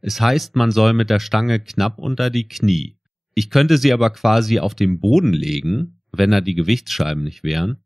Es heißt, man soll mit der Stange knapp unter die Knie. Ich könnte sie aber quasi auf den Boden legen, wenn da die Gewichtsscheiben nicht wären.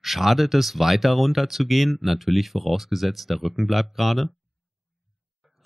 Schadet es, weiter runter zu gehen? Natürlich vorausgesetzt, der Rücken bleibt gerade.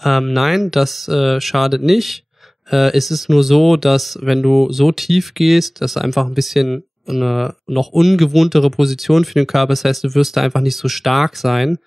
Ähm, nein, das äh, schadet nicht. Äh, es ist nur so, dass wenn du so tief gehst, das ist einfach ein bisschen eine noch ungewohntere Position für den Körper. Das heißt, du wirst da einfach nicht so stark sein.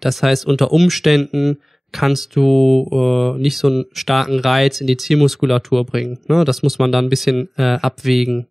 Das heißt, unter Umständen kannst du äh, nicht so einen starken Reiz in die Zielmuskulatur bringen. Ne? Das muss man dann ein bisschen äh, abwägen.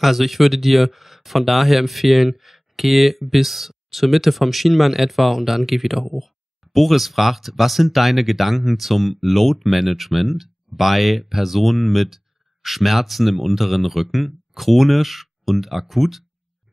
Also ich würde dir von daher empfehlen, geh bis zur Mitte vom Schienbein etwa und dann geh wieder hoch. Boris fragt, was sind deine Gedanken zum Load Management bei Personen mit Schmerzen im unteren Rücken, chronisch und akut?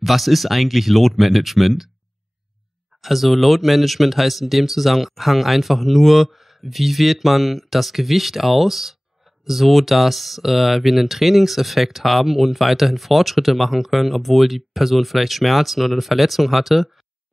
Was ist eigentlich Load Management? Also Load Management heißt in dem Zusammenhang einfach nur, wie wählt man das Gewicht aus, so dass äh, wir einen Trainingseffekt haben und weiterhin Fortschritte machen können, obwohl die Person vielleicht Schmerzen oder eine Verletzung hatte,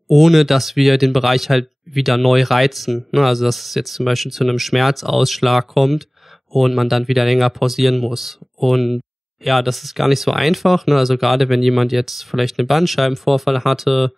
ohne dass wir den Bereich halt wieder neu reizen. Ne? Also dass es jetzt zum Beispiel zu einem Schmerzausschlag kommt und man dann wieder länger pausieren muss. Und ja, das ist gar nicht so einfach. Ne? Also gerade wenn jemand jetzt vielleicht einen Bandscheibenvorfall hatte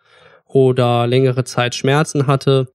oder längere Zeit Schmerzen hatte,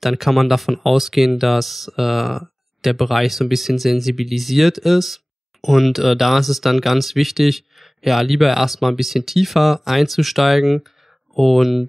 dann kann man davon ausgehen, dass äh, der Bereich so ein bisschen sensibilisiert ist. Und äh, da ist es dann ganz wichtig, ja, lieber erstmal ein bisschen tiefer einzusteigen und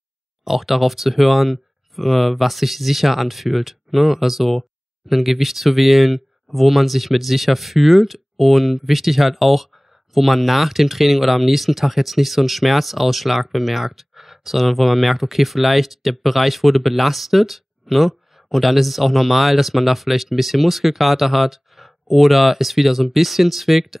auch darauf zu hören, äh, was sich sicher anfühlt. Ne? Also ein Gewicht zu wählen, wo man sich mit sicher fühlt und wichtig halt auch, wo man nach dem Training oder am nächsten Tag jetzt nicht so einen Schmerzausschlag bemerkt, sondern wo man merkt, okay, vielleicht der Bereich wurde belastet, ne? Und dann ist es auch normal, dass man da vielleicht ein bisschen Muskelkater hat oder es wieder so ein bisschen zwickt,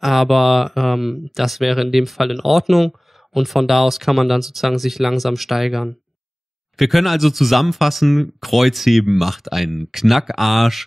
aber ähm, das wäre in dem Fall in Ordnung und von da aus kann man dann sozusagen sich langsam steigern. Wir können also zusammenfassen, Kreuzheben macht einen Knackarsch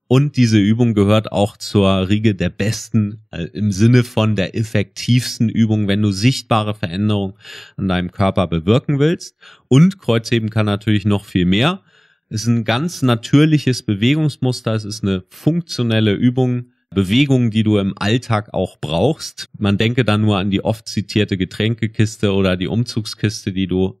und diese Übung gehört auch zur Riege der besten äh, im Sinne von der effektivsten Übung, wenn du sichtbare Veränderungen an deinem Körper bewirken willst. Und Kreuzheben kann natürlich noch viel mehr. Es ist ein ganz natürliches Bewegungsmuster. Es ist eine funktionelle Übung, Bewegung, die du im Alltag auch brauchst. Man denke dann nur an die oft zitierte Getränkekiste oder die Umzugskiste, die du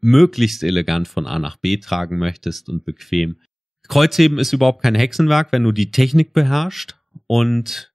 möglichst elegant von A nach B tragen möchtest und bequem. Kreuzheben ist überhaupt kein Hexenwerk, wenn du die Technik beherrschst und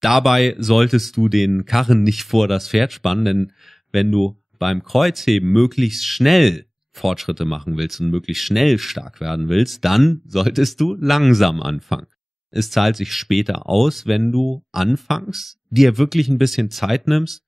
dabei solltest du den Karren nicht vor das Pferd spannen, denn wenn du beim Kreuzheben möglichst schnell Fortschritte machen willst und möglichst schnell stark werden willst, dann solltest du langsam anfangen. Es zahlt sich später aus, wenn du anfängst, dir wirklich ein bisschen Zeit nimmst,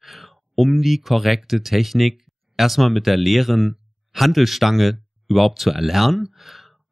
um die korrekte Technik erstmal mit der leeren Handelstange überhaupt zu erlernen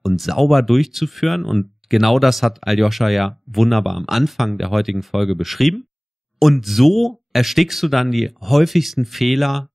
und sauber durchzuführen. Und genau das hat Aljoscha ja wunderbar am Anfang der heutigen Folge beschrieben. Und so erstickst du dann die häufigsten Fehler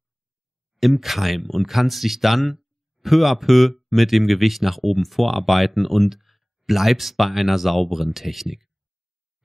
im Keim und kannst dich dann peu à peu mit dem Gewicht nach oben vorarbeiten und bleibst bei einer sauberen Technik.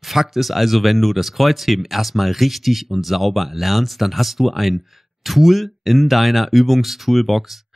Fakt ist also, wenn du das Kreuzheben erstmal richtig und sauber lernst, dann hast du ein Tool in deiner Übungstoolbox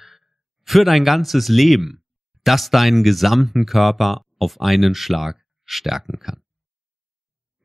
für dein ganzes Leben, das deinen gesamten Körper auf einen Schlag stärken kann.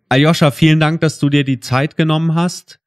Ayosha, vielen Dank, dass du dir die Zeit genommen hast.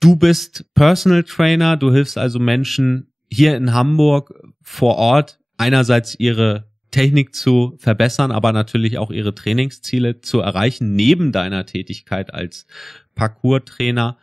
Du bist Personal Trainer, du hilfst also Menschen hier in Hamburg vor Ort einerseits ihre Technik zu verbessern, aber natürlich auch ihre Trainingsziele zu erreichen, neben deiner Tätigkeit als Parcours-Trainer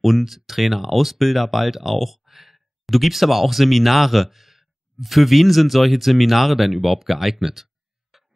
und Trainer-Ausbilder bald auch. Du gibst aber auch Seminare. Für wen sind solche Seminare denn überhaupt geeignet?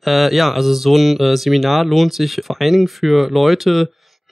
Äh, ja, also so ein äh, Seminar lohnt sich vor allen Dingen für Leute,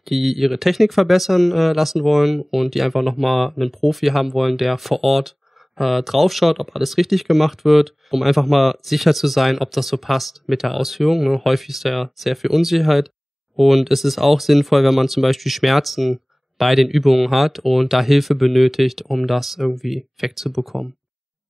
die ihre Technik verbessern äh, lassen wollen und die einfach nochmal einen Profi haben wollen, der vor Ort äh, draufschaut, ob alles richtig gemacht wird, um einfach mal sicher zu sein, ob das so passt mit der Ausführung. Ne? Häufig ist da ja sehr viel Unsicherheit. Und es ist auch sinnvoll, wenn man zum Beispiel Schmerzen bei den Übungen hat und da Hilfe benötigt, um das irgendwie wegzubekommen.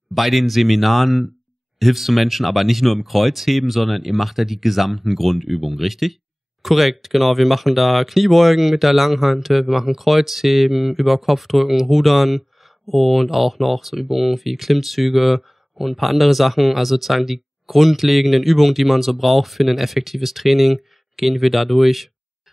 Bei den Seminaren hilfst du Menschen aber nicht nur im Kreuzheben, sondern ihr macht da die gesamten Grundübungen, richtig? Korrekt, genau. Wir machen da Kniebeugen mit der Langhantel, wir machen Kreuzheben, über Kopfdrücken, Rudern, und auch noch so Übungen wie Klimmzüge und ein paar andere Sachen. Also sozusagen die grundlegenden Übungen, die man so braucht für ein effektives Training, gehen wir da durch.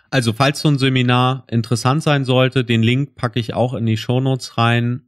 Also falls so ein Seminar interessant sein sollte, den Link packe ich auch in die Shownotes rein.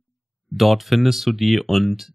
Dort findest du die und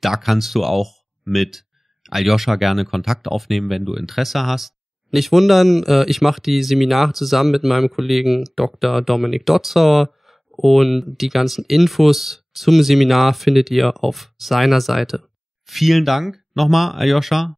da kannst du auch mit Aljoscha gerne Kontakt aufnehmen, wenn du Interesse hast. Nicht wundern, äh, ich mache die Seminare zusammen mit meinem Kollegen Dr. Dominik Dotzauer und die ganzen Infos zum Seminar findet ihr auf seiner Seite. Vielen Dank nochmal, Ayosha.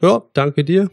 Ja, danke dir.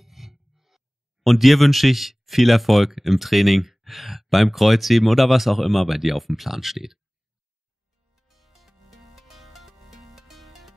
Und dir wünsche ich viel Erfolg im Training, beim Kreuzheben oder was auch immer bei dir auf dem Plan steht.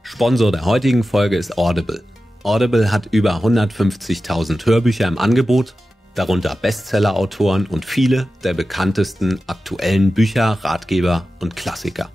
Sponsor der heutigen Folge ist Audible. Audible hat über 150.000 Hörbücher im Angebot darunter Bestseller-Autoren und viele der bekanntesten aktuellen Bücher, Ratgeber und Klassiker.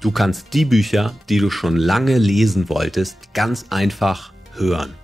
Du kannst die Bücher, die du schon lange lesen wolltest, ganz einfach hören.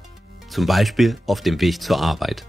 Zum Beispiel auf dem Weg zur Arbeit.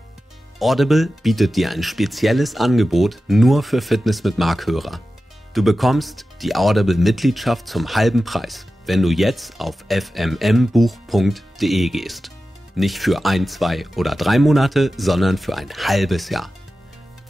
Audible bietet dir ein spezielles Angebot nur für Fitness mit Markhörer. Du bekommst die Audible-Mitgliedschaft zum halben Preis, wenn du jetzt auf fmmbuch.de gehst. Nicht für ein, zwei oder drei Monate, sondern für ein halbes Jahr.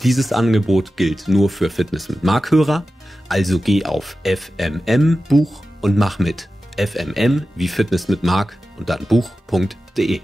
Dieses Angebot gilt nur für Fitness mit Markhörer, also geh auf FMM Buch und mach mit. FMM wie Fitness mit Mark und dann buch.de.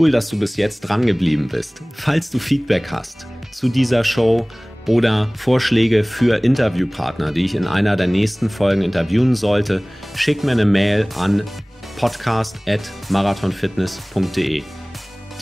Cool, dass du bis jetzt dran geblieben bist. Falls du Feedback hast zu dieser Show oder Vorschläge für Interviewpartner, die ich in einer der nächsten Folgen interviewen sollte, schick mir eine Mail an podcast@marathonfitness.de.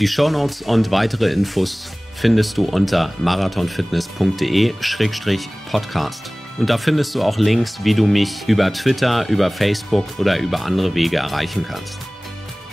Die Shownotes und weitere Infos findest du unter marathonfitness.de-podcast. Und da findest du auch Links, wie du mich über Twitter, über Facebook oder über andere Wege erreichen kannst.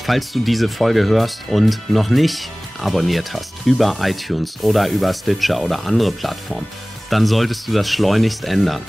Falls du diese Folge hörst und noch nicht abonniert hast über iTunes oder über Stitcher oder andere Plattformen, dann solltest du das schleunigst ändern.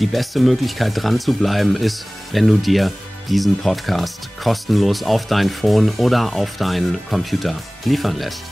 Die beste Möglichkeit dran zu bleiben ist, wenn du dir diesen Podcast kostenlos auf dein Phone oder auf deinen Computer liefern lässt.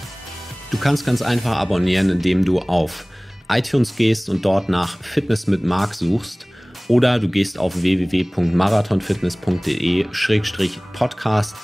Du kannst ganz einfach abonnieren, indem du auf iTunes gehst und dort nach Fitness mit Mark suchst oder du gehst auf www.marathonfitness.de-podcast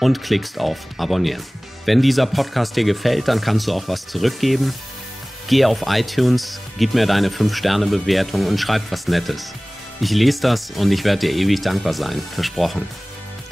und klickst auf Abonnieren. Wenn dieser Podcast dir gefällt, dann kannst du auch was zurückgeben. Geh auf iTunes, gib mir deine 5-Sterne-Bewertung und schreib was Nettes. Ich lese das und ich werde dir ewig dankbar sein, versprochen.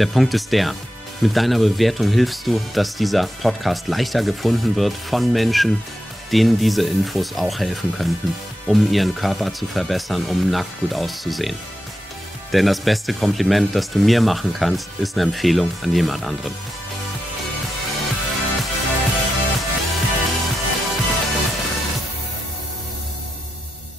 Der Punkt ist der, mit deiner Bewertung hilfst du, dass dieser Podcast leichter gefunden wird von Menschen, denen diese Infos auch helfen könnten, um ihren Körper zu verbessern, um nackt gut auszusehen. Denn das beste Kompliment, das du mir machen kannst, ist eine Empfehlung an jemand anderen.